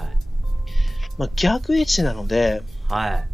まあ、逆位置なので、はい。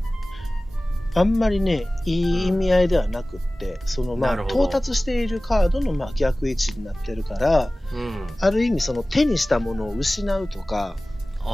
あんまりね、いい意味合いではなくって、そのまあ到達しているカードのまあ逆位置になってるから、うん。ある意味その手にしたものを失うとか、ああ。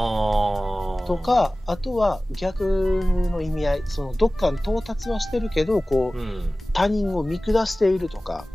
と、か、あとは逆の意味合い、そのどっかに到達はしてるけど、こう、うん。他人を見下しているとか、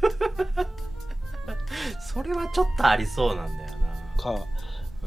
それはちょっとありそうなんだよな。か、ん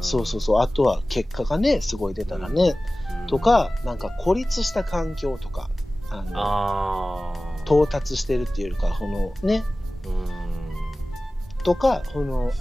そうそうそう、あとは結果がね、すごい出たらね、うんとか、なんか孤立した環境とか、あの、ああ。到達してるっていうか、このね、うん。とか、この、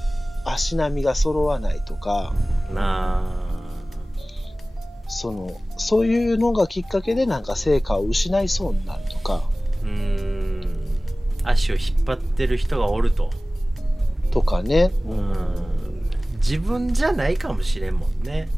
足並みが揃わないとか、なその、そういうのがきっかけでなんか成果を失いそうになるとか、あ。うん。足を引っ張ってる人がおると。とかね、ううんん。自分じゃないかもしれんもんね。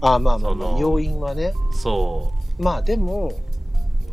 ああまあまあまあ、その要因はね、そまあでも、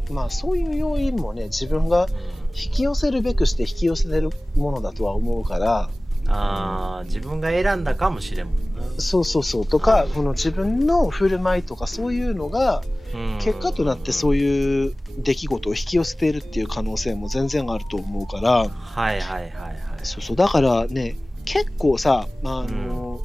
まあそういう要因もね、自分がう。うん。引き寄せるべくして引き寄せてるものだとは思うから、ああ、自分が選んだかもしれんもんな。そうそうそう、とか、この自分の振る舞いとかそういうのが、うん。結果となってそういう出来事を引き寄せているっていう可能性も全然あると思うから、はいはいはいはい。そうそう、だからね、結構さ、まああの、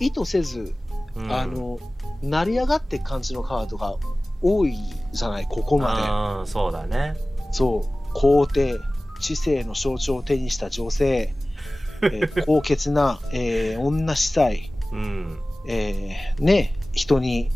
意図せず、うん。あの、成り上がって感じのカードが多いじゃない、ここまうんそうだね。で。そう、皇帝、知性の象徴を手にした女性、えー高潔な、えー女司祭、うん。えーね、人に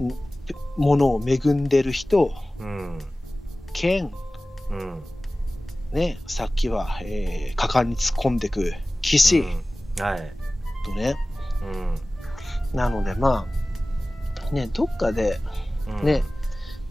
ん物を恵んでる人、うん。剣、うん。ね、さっきは、えー果敢に突っ込んでく騎士。うん。はい。とね、うん。なのでまあ、ね、どっかでうん。ね、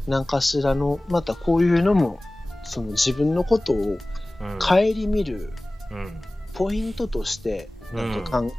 何かしらの、またこういうのも、その自分のことをうん。顧みるうん。ポイントとして、うん。なんかかん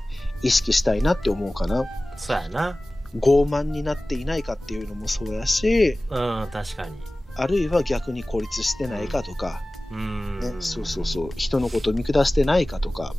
意識したいなって思うかな。そうやな。傲慢になっていないかっていうのもそうやし、うん確かに。あるいは逆に孤立してないかとか、うん。ね、そうそうそう、人のことを見下してないかとか、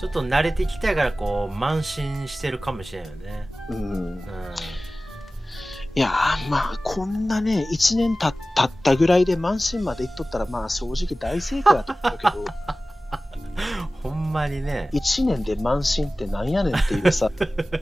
ちょっと慣れてきたからこう慢心してるかもしれんよね。うん。うんいやー、まあ、こんなね、1年たたったぐらいで満身まで行っとったら、まあ、正直大成功だと思うけど、ほんまにね。1年で満身ってなんやねんっていうさ、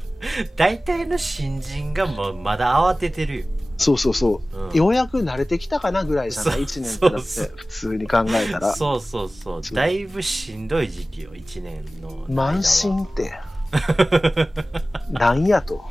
大体の新人がもうまだ慌ててるよ、そうそうそう、うん。ようやく慣れてきたかなぐらいじゃない、1年ってだって、普通に考えたら。そうそうそう。だいぶしんどい時期よ1年の満身って、なんやと。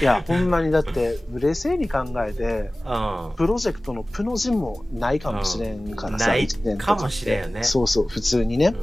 いや、ほんまにだって、冷静に考えて、うん。プロジェクトのプの字もないかもしれんからさ、うん。ない一年とか。もしれんよね。そうそう、普通にね。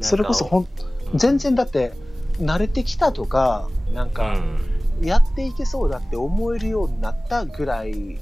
それこそほん、うん。全然だって、慣れてきたとか、なんか、やっていけそうだって思えるようになったぐらい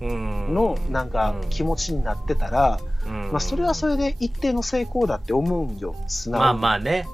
うん。の、なんか、気持ちになってたら、うん。まあ、それはそれで一定の成功だって思うんよ、素直に。まあまあね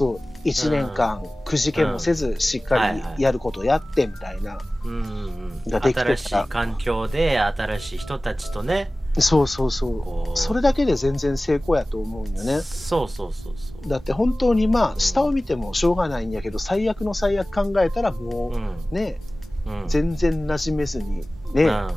そう、1年間、くじけもせず、しっかりやることやって、みたいな。うんうんうん。ができて新しい環境で新しい人たちとね。そうそうそう。それだけで全然成功やと思うんよね。そうそうそうそう。だって本当にまあ、下を見てもしょうがないんやけど、最悪の最悪考えたらもうね、うん。全然馴染めずに、ね、うん。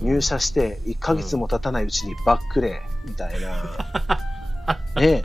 入社して1ヶ月も経たないうちにバックレーみたいな。ね、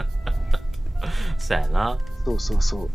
そうやな。そうそうそう。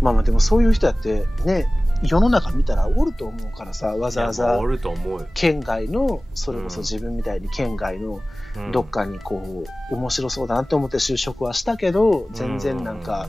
まあまあでもそういう人やってね、世の中見たらおると思うからさ、わざわざおると思うよ。県外の、それこそうん。自分みたいに県外のうん。どっかにこう、面白そうだなって思って就職はしたけど、全然なんか、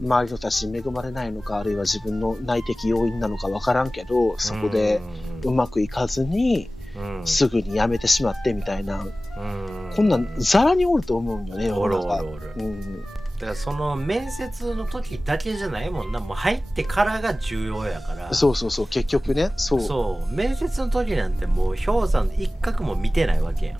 周りの人たちに恵まれないのか、あるいは自分の内的要因なのかわからんけど、そこでうまくいかずに、うん。すぐに辞めてしまってみたいな、うん。こんなんざらにおると思うんよね、世おる。おるおる。うん、だからその面接の時だけじゃないもんな。もう入ってからが重要やから。そうそうそう、結局ね、そう。そう。面接の時なんてもう氷山の一角も見てないわけやん。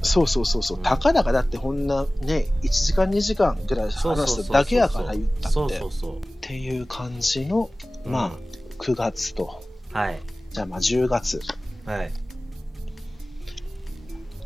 そうそうそうそう、うん。たかだかだってこんなね、1時間2時間ぐらいそうそうそう話しただけやから言ったそうって。っそうそう。ていう感じの、まあ、9月と、はい。じゃあまあ10月。はい。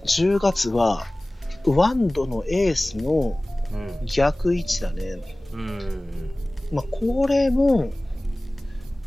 10月は、ワンドのエースのうん逆位置だね。うんまあ、これも、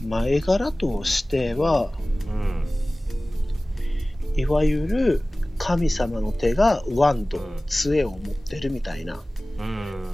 前柄としては、うんいわゆる神様の手がワンド、うん杖を持ってるみたいな、うん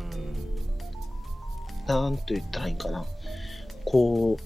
なんと言ったらいいんかな。こう、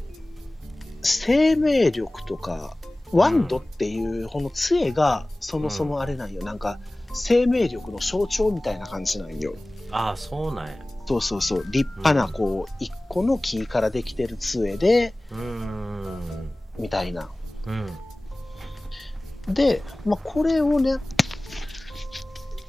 生命力とか、ワンドっていう、この杖がそもそもあれなんよ。なんか、生命力の象徴みたいな感じなんよ。ああそうなんや。そうそうそう。立派な、こう、一個の木からできてる杖で、うん。みたいな。うん。で、まあ、これをね、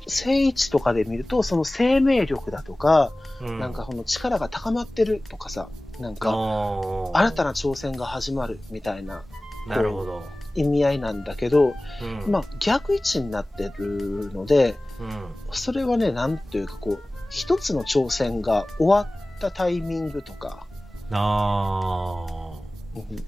正位置とかで見ると、その生命力だとか、うん。なんかこの力が高まってるとかさ、なんか、あ新たな挑戦が始まるみたいななるほど。意味合いなんだけど、うん。まあ、逆位置になってるので、うん。それはね、なんというかこう、一つの挑戦が終わったタイミングとか、あうん。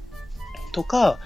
とか、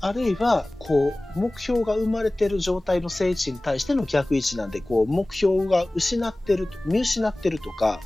あるいは、こう、目標が生まれてる状態の聖地に対しての逆位置なんで、こう、目標が失ってる、見失ってるとか、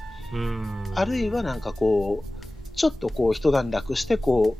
あるいはなんかこう、ちょっとこう、一段落して、こ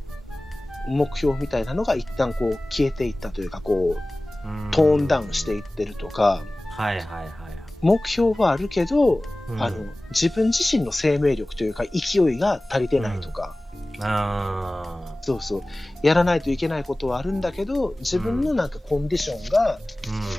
う、目標みたいなのが一旦こう、消えていったというか、こう、うん。トーンダウンしていってるとか、はいはいはい目標はあるけど、うん。あの、自分自身の生命力というか、勢いが足りてないとか、あそうそう。やらないといけないことはあるんだけど、自分のなんかコンディションが、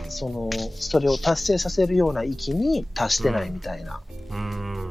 ーその、それを達成させるような域に達してないみたいな。うん。うん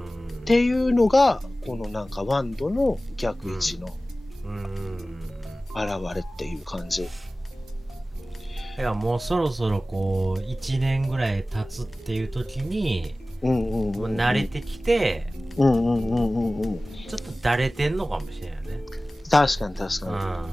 っていうのが、このなんかワンドの逆位置のうん。現れっていう感じ。だからもうそろそろこう1年ぐらい経つっていう時にうんうんうん、もう慣れてきてうんうんうんうんうん。ちょっとだれてんのかもしれないよね確かに確うか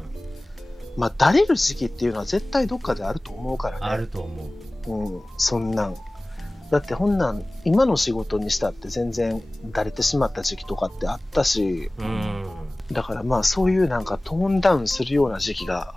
に。んまあ、だれる時期っていうのは絶対どっかであると思うからね。あると思ううん、そんなん。だってほんなん、今の仕事にしたって全然だれてしまった時期とかってあったし、うんだからまあそういうなんかトーンダウンするような時期が、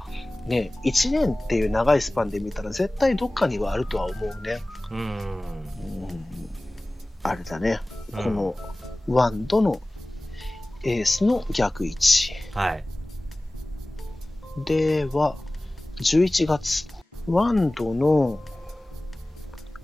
ね、1年っていう長いスパンで見たら絶対どっかにはあるとは思うね。うんうん、あれだね。うんこのワンドのエースの逆位置。はいでは、11月。ワンドの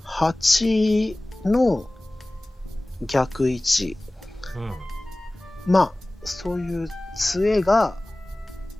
8の逆位置。うんまあ、そういう杖が、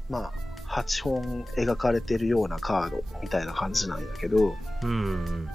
まあ、8本描かれてるようなカードみたいな感じなんやけど、うん。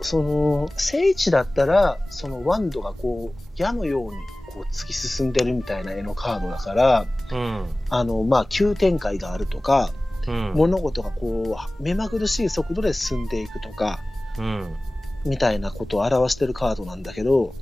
その、聖地だったら、そのワンドがこう、矢のようにこう突き進んでるみたいな絵のカードだから、うん。あの、まあ、急展開があるとか、うん。物事がこう、目まぐるしい速度で進んでいくとか、うん。みたいなことを表してるカードなんだけど、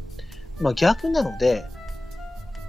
まあ逆なので、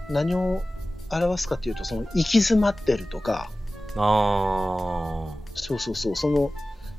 何を表すかっていうと、その行き詰まってるとか、あそうそうそう、その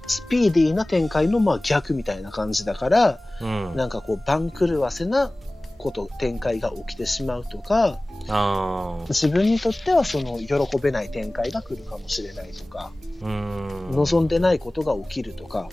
スピーディーな展開のまあ逆みたいな感じだから、あうん。なんかこう番狂わせなこと、展開が起きてしまうとか、あ自分にとってはその喜べない展開が来るかもしれないとか、望んでないことが起きるとか、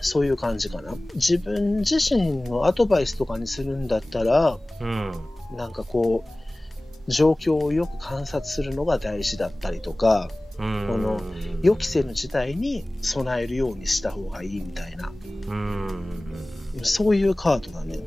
そういう感じかな。自分自身のアドバイスとかにするんだったら、うん。なんかこう、状況をよく観察するのが大事だったりとか、うんこの予期せぬ事態に備えるようにした方がいいみたいな、うんそういうカードだね。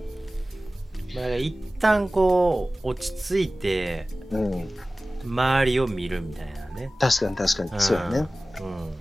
まあ一旦こう落ち着いてうん。周りを見るみたいなね確かに確かに。そうやね。うん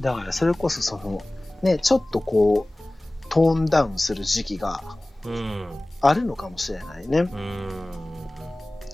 だからそれこそその、ね、ちょっとこう、トーンダウンする時期がうんあるのかもしれないね。うん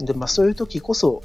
で、まあそういう時こそ、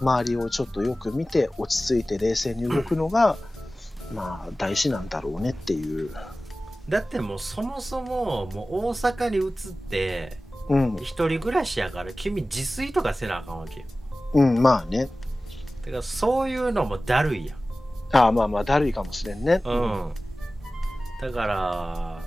周りをちょっとよく見て、落ち着いて冷静に動くのが、まあ大事なんだろうねっていう。だってもうそもそももう大阪に移ってうん。一人暮らしやから君自炊とかせなあかんわけようん、まあね。だからそういうのもだるいやんああ、まあまあ、だるいかもしれんね。うんだから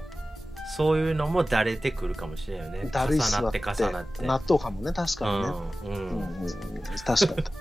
そういうのもだれてくるかもしれんよねだるい重なって重なって納豆かもね、確かにね。うんうんうん、うんうん、確かに。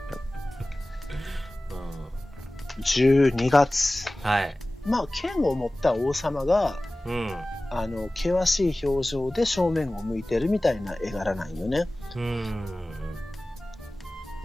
12月。はいまあ、剣を持った王様が、うんあの、険しい表情で正面を向いてるみたいな絵柄なんよね。うん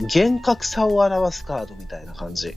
厳格さを表すカードみたいな感じ。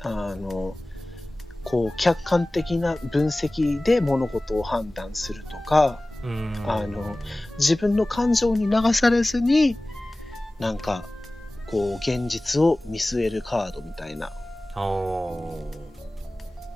あの、こう、客観的な分析で物事を判断するとか、うん。あの自分の感情に流されずに、なんか、こう、現実を見据えるカードみたいな。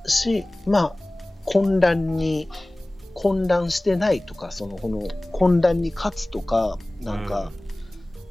し、まあ、混乱に、混乱してないとか、その、この、混乱に勝つとか、なんか、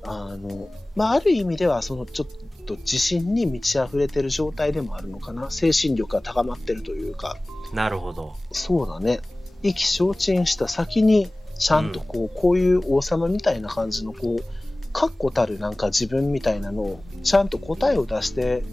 あの、まあ、ある意味では、その、ちょっと自信に満ち溢れてる状態でもあるのかな。精神力が高まってるというか、なるほどそうだね。意気消沈した先に、ちゃんとこう、こういう王様みたいな感じの、こう、確固たるなんか自分みたいなのを、ちゃんと答えを出して、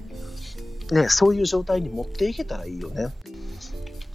ね、そういう状態に持っていけたらいいよね。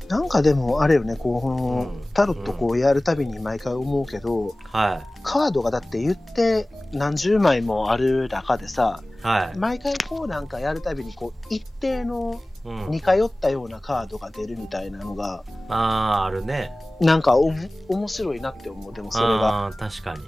なんかでも、あれよね、こうこのうん、タロットこうやるたびに毎回思うけど、はカードがだって言って何十枚もある中でさ、いはい。毎回こうなんかやるたびにこう一定のうん。似通ったようなカードが出るみたいなのが、あああるね。なんかおも面白いなって思う。でもそれが。確かに。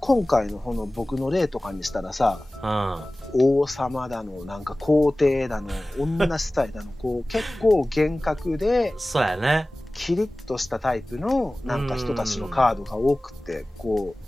今回のこの僕の例とかにしたらさ、うん王様だの、なんか皇帝だの、女主体だの、こう結構厳格で、そうやね。キリッとしたタイプのなんか人たちのカードが多くて、こう、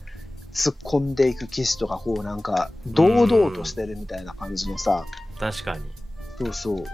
突っ込んでいく騎士とか、こうなんか、堂々としてるみたいな感じのさ、確かに。そうそう、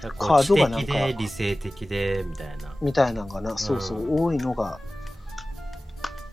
カカードがなんか理性的でみたいな。みたいなのがな、そうそうう、多いのが、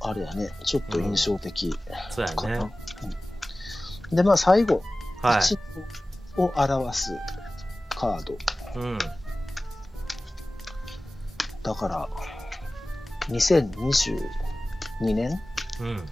あれやね、ちょっと印象的。そうや。ね。うんで、まあ最後、はい一を表すカード。うんだから、2022年？うん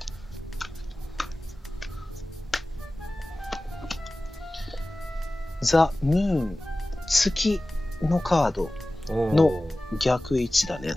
ザ・ムーン、月のカード、の逆位置だね。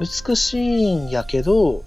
美しいんやけど、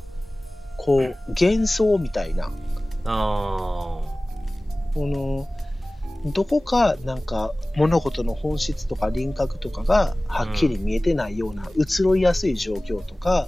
こう、幻想みたいな。あこの、どこかなんか物事の本質とか輪郭とかがはっきり見えてないような移ろいやすい状況とか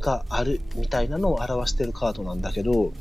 があるみたいなのを表してるカードなんだけど、いうん。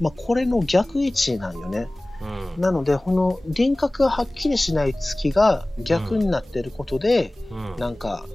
まあこれの逆位置なんよね。うん。なので、この輪郭がはっきりしない月が逆になってることで、うん。なんか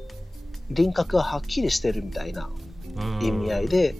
輪郭がはっきりしてるみたいなうん。意味合いで、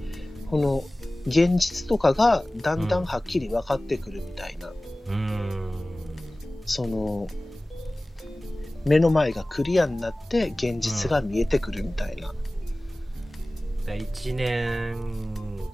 この現実とかがだんだんはっきり分かってくるみたいな、うんその目の前がクリアになって現実が見えてくるみたいな。1年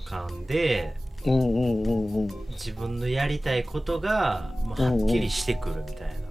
間でうんうんうんうん。自分のやりたいことがもうはっきりしてくるみたい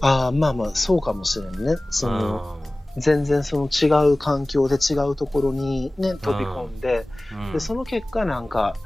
ああ、まあまあ、そうかもしれんね。そな。の、全然その違う環境で違うところにね、飛び込んで、うん。で、その結果なんか、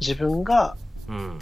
自分がうん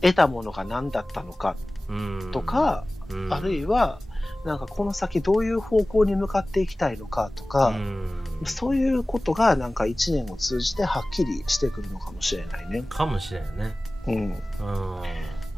得たものが何だったのかうん。とか、うん。あるいは、なんかこの先どういう方向に向かっていきたいのかとか、うん。そういうことがなんか一年を通じてはっきりしてくるのかもしれないね。かもしれんね。うん。うん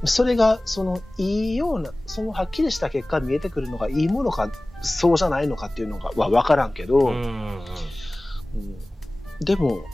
それが、その、いいような、そのはっきりした結果見えてくるのがいいものか、そうじゃないのかっていうのがは分からんけど、うんうんでも、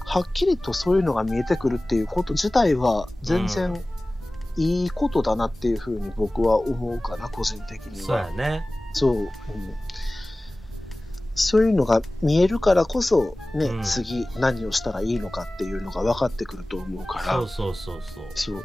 はっきりとそういうのが見えてくるっていうこと自体は、全う然いいことだなっていうふうに僕は思うかな、個人的にそうやは。ねそう。うんそういうのが見えるからこそ、ね、うん次何をしたらいいのかっていうのが分かってくると思うから。そうそうそうそうそう。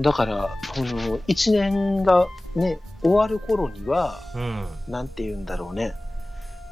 だから、この1年がね、終わる頃には、うんなんて言うんだろうね。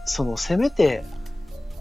その、せめて、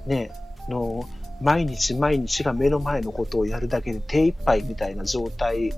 ね、の、毎日毎日が目の前のことをやるだけで手一杯みたいな状態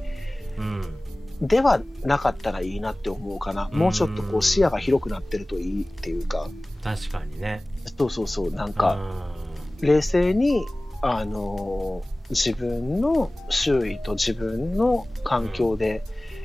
うんではなかったらいいなって思うかな。もうちょっとこう視野が広くなってるといいっていうか、確かにね。そうそうそう、なんうか、ん。冷静に、あの自分の周囲と自分の環境で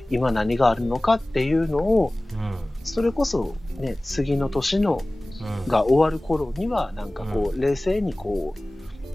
今何があるのかっていうのを、うん。それこそね、次の年のうん。が終わる頃には、なんかこう、冷静にこ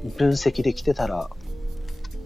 う、分析できてたら、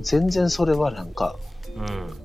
全然それはなんか、うん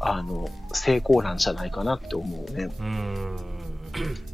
あの、成功なんじゃないかなって思うね。うん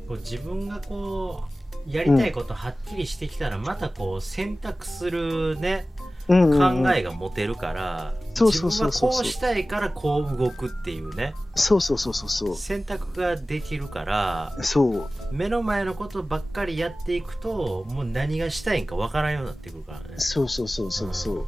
こう自分がこうやりたいことはっきりしてきたらまたこう選択するねうんうんうん考えが持てるからそう自分そうそうそうはこうしたいからこう動くっていうねそうそうそうそうそう。選択ができるからそう。目の前のことばっかりやっていくともう何がしたいんかわからんようになってくるからねそうそうそうそうそう。うん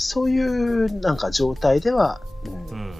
そういうなんか状態では、ううんん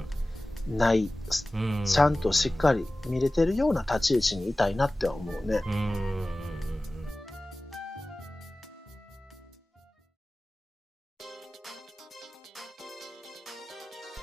ない、うんちゃんとしっかり見れてるような立ち位置にいたいなっては思うね。う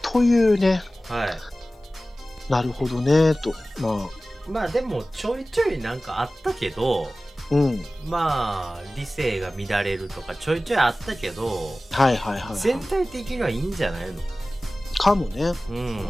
というね、はいなるほどね、と。ままあでもちょいちょいなんかあったけどあ、うん。まあ理性が乱れるとかちょいちょいあったけどはいはいはい、はい。全体的にはいいんじゃないの？かもね。うん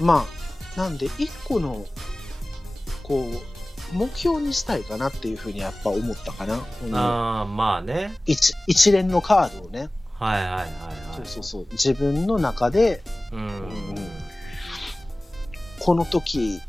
まあ、なんで、一個の、こう、目標にしたいかなっていうふうにやっぱ思ったかな。このああまあね一一連のカードをね。はいはいはいはいそうそうそう。自分の中で、うんこの時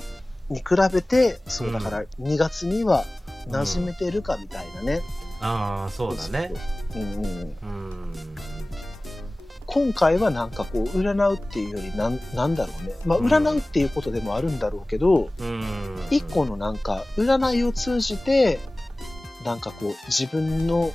に比べて、そううんだから2月には馴染めてるかみたいなね。ああそうだね。うんうんうん。うん今回はなんかこう、占うっていうよりなん、なんだろうね。まあ、うん占うっていうことでもあるんだろうけど、うん一個のなんか、占いを通じて、なんかこう、自分の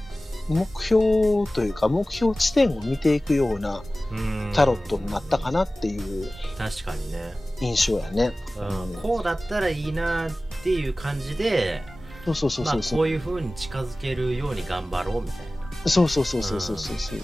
目標というか目標地点を見ていくようなうんタロットになったかなっていう確かにね、印象やね。うん、こうだったらいいなっていう感じでそうそうそうまあそうそう。こういう風に近づけるように頑張ろうみたいな、そうそうそうそうそうそうそう。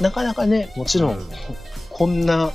なかなかね、もちろん、うんこんな、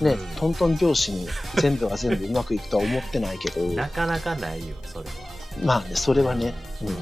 ね、うん。トントン拍子に全部が全部うまくいくとは思ってないけど、うんなかなかないよそれは、まあね、それはね、うん。うん。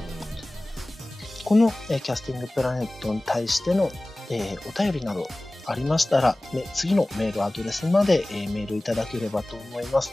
この、えーキャスティングプラネットに対しての、えーお便りなどありましたら、ね次のメールアドレスまで、えーメールいただければと思います。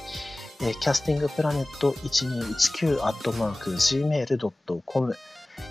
えー、キャスティングプラネット1219 at mark gmail.com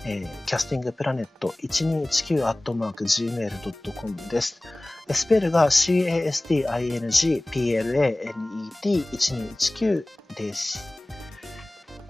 えー、キャスティングプラネット 1219-gmail.com です。スペルが castingplanet1219 です。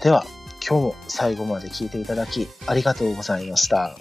では、今日も最後まで聞いていただきありがとうございました。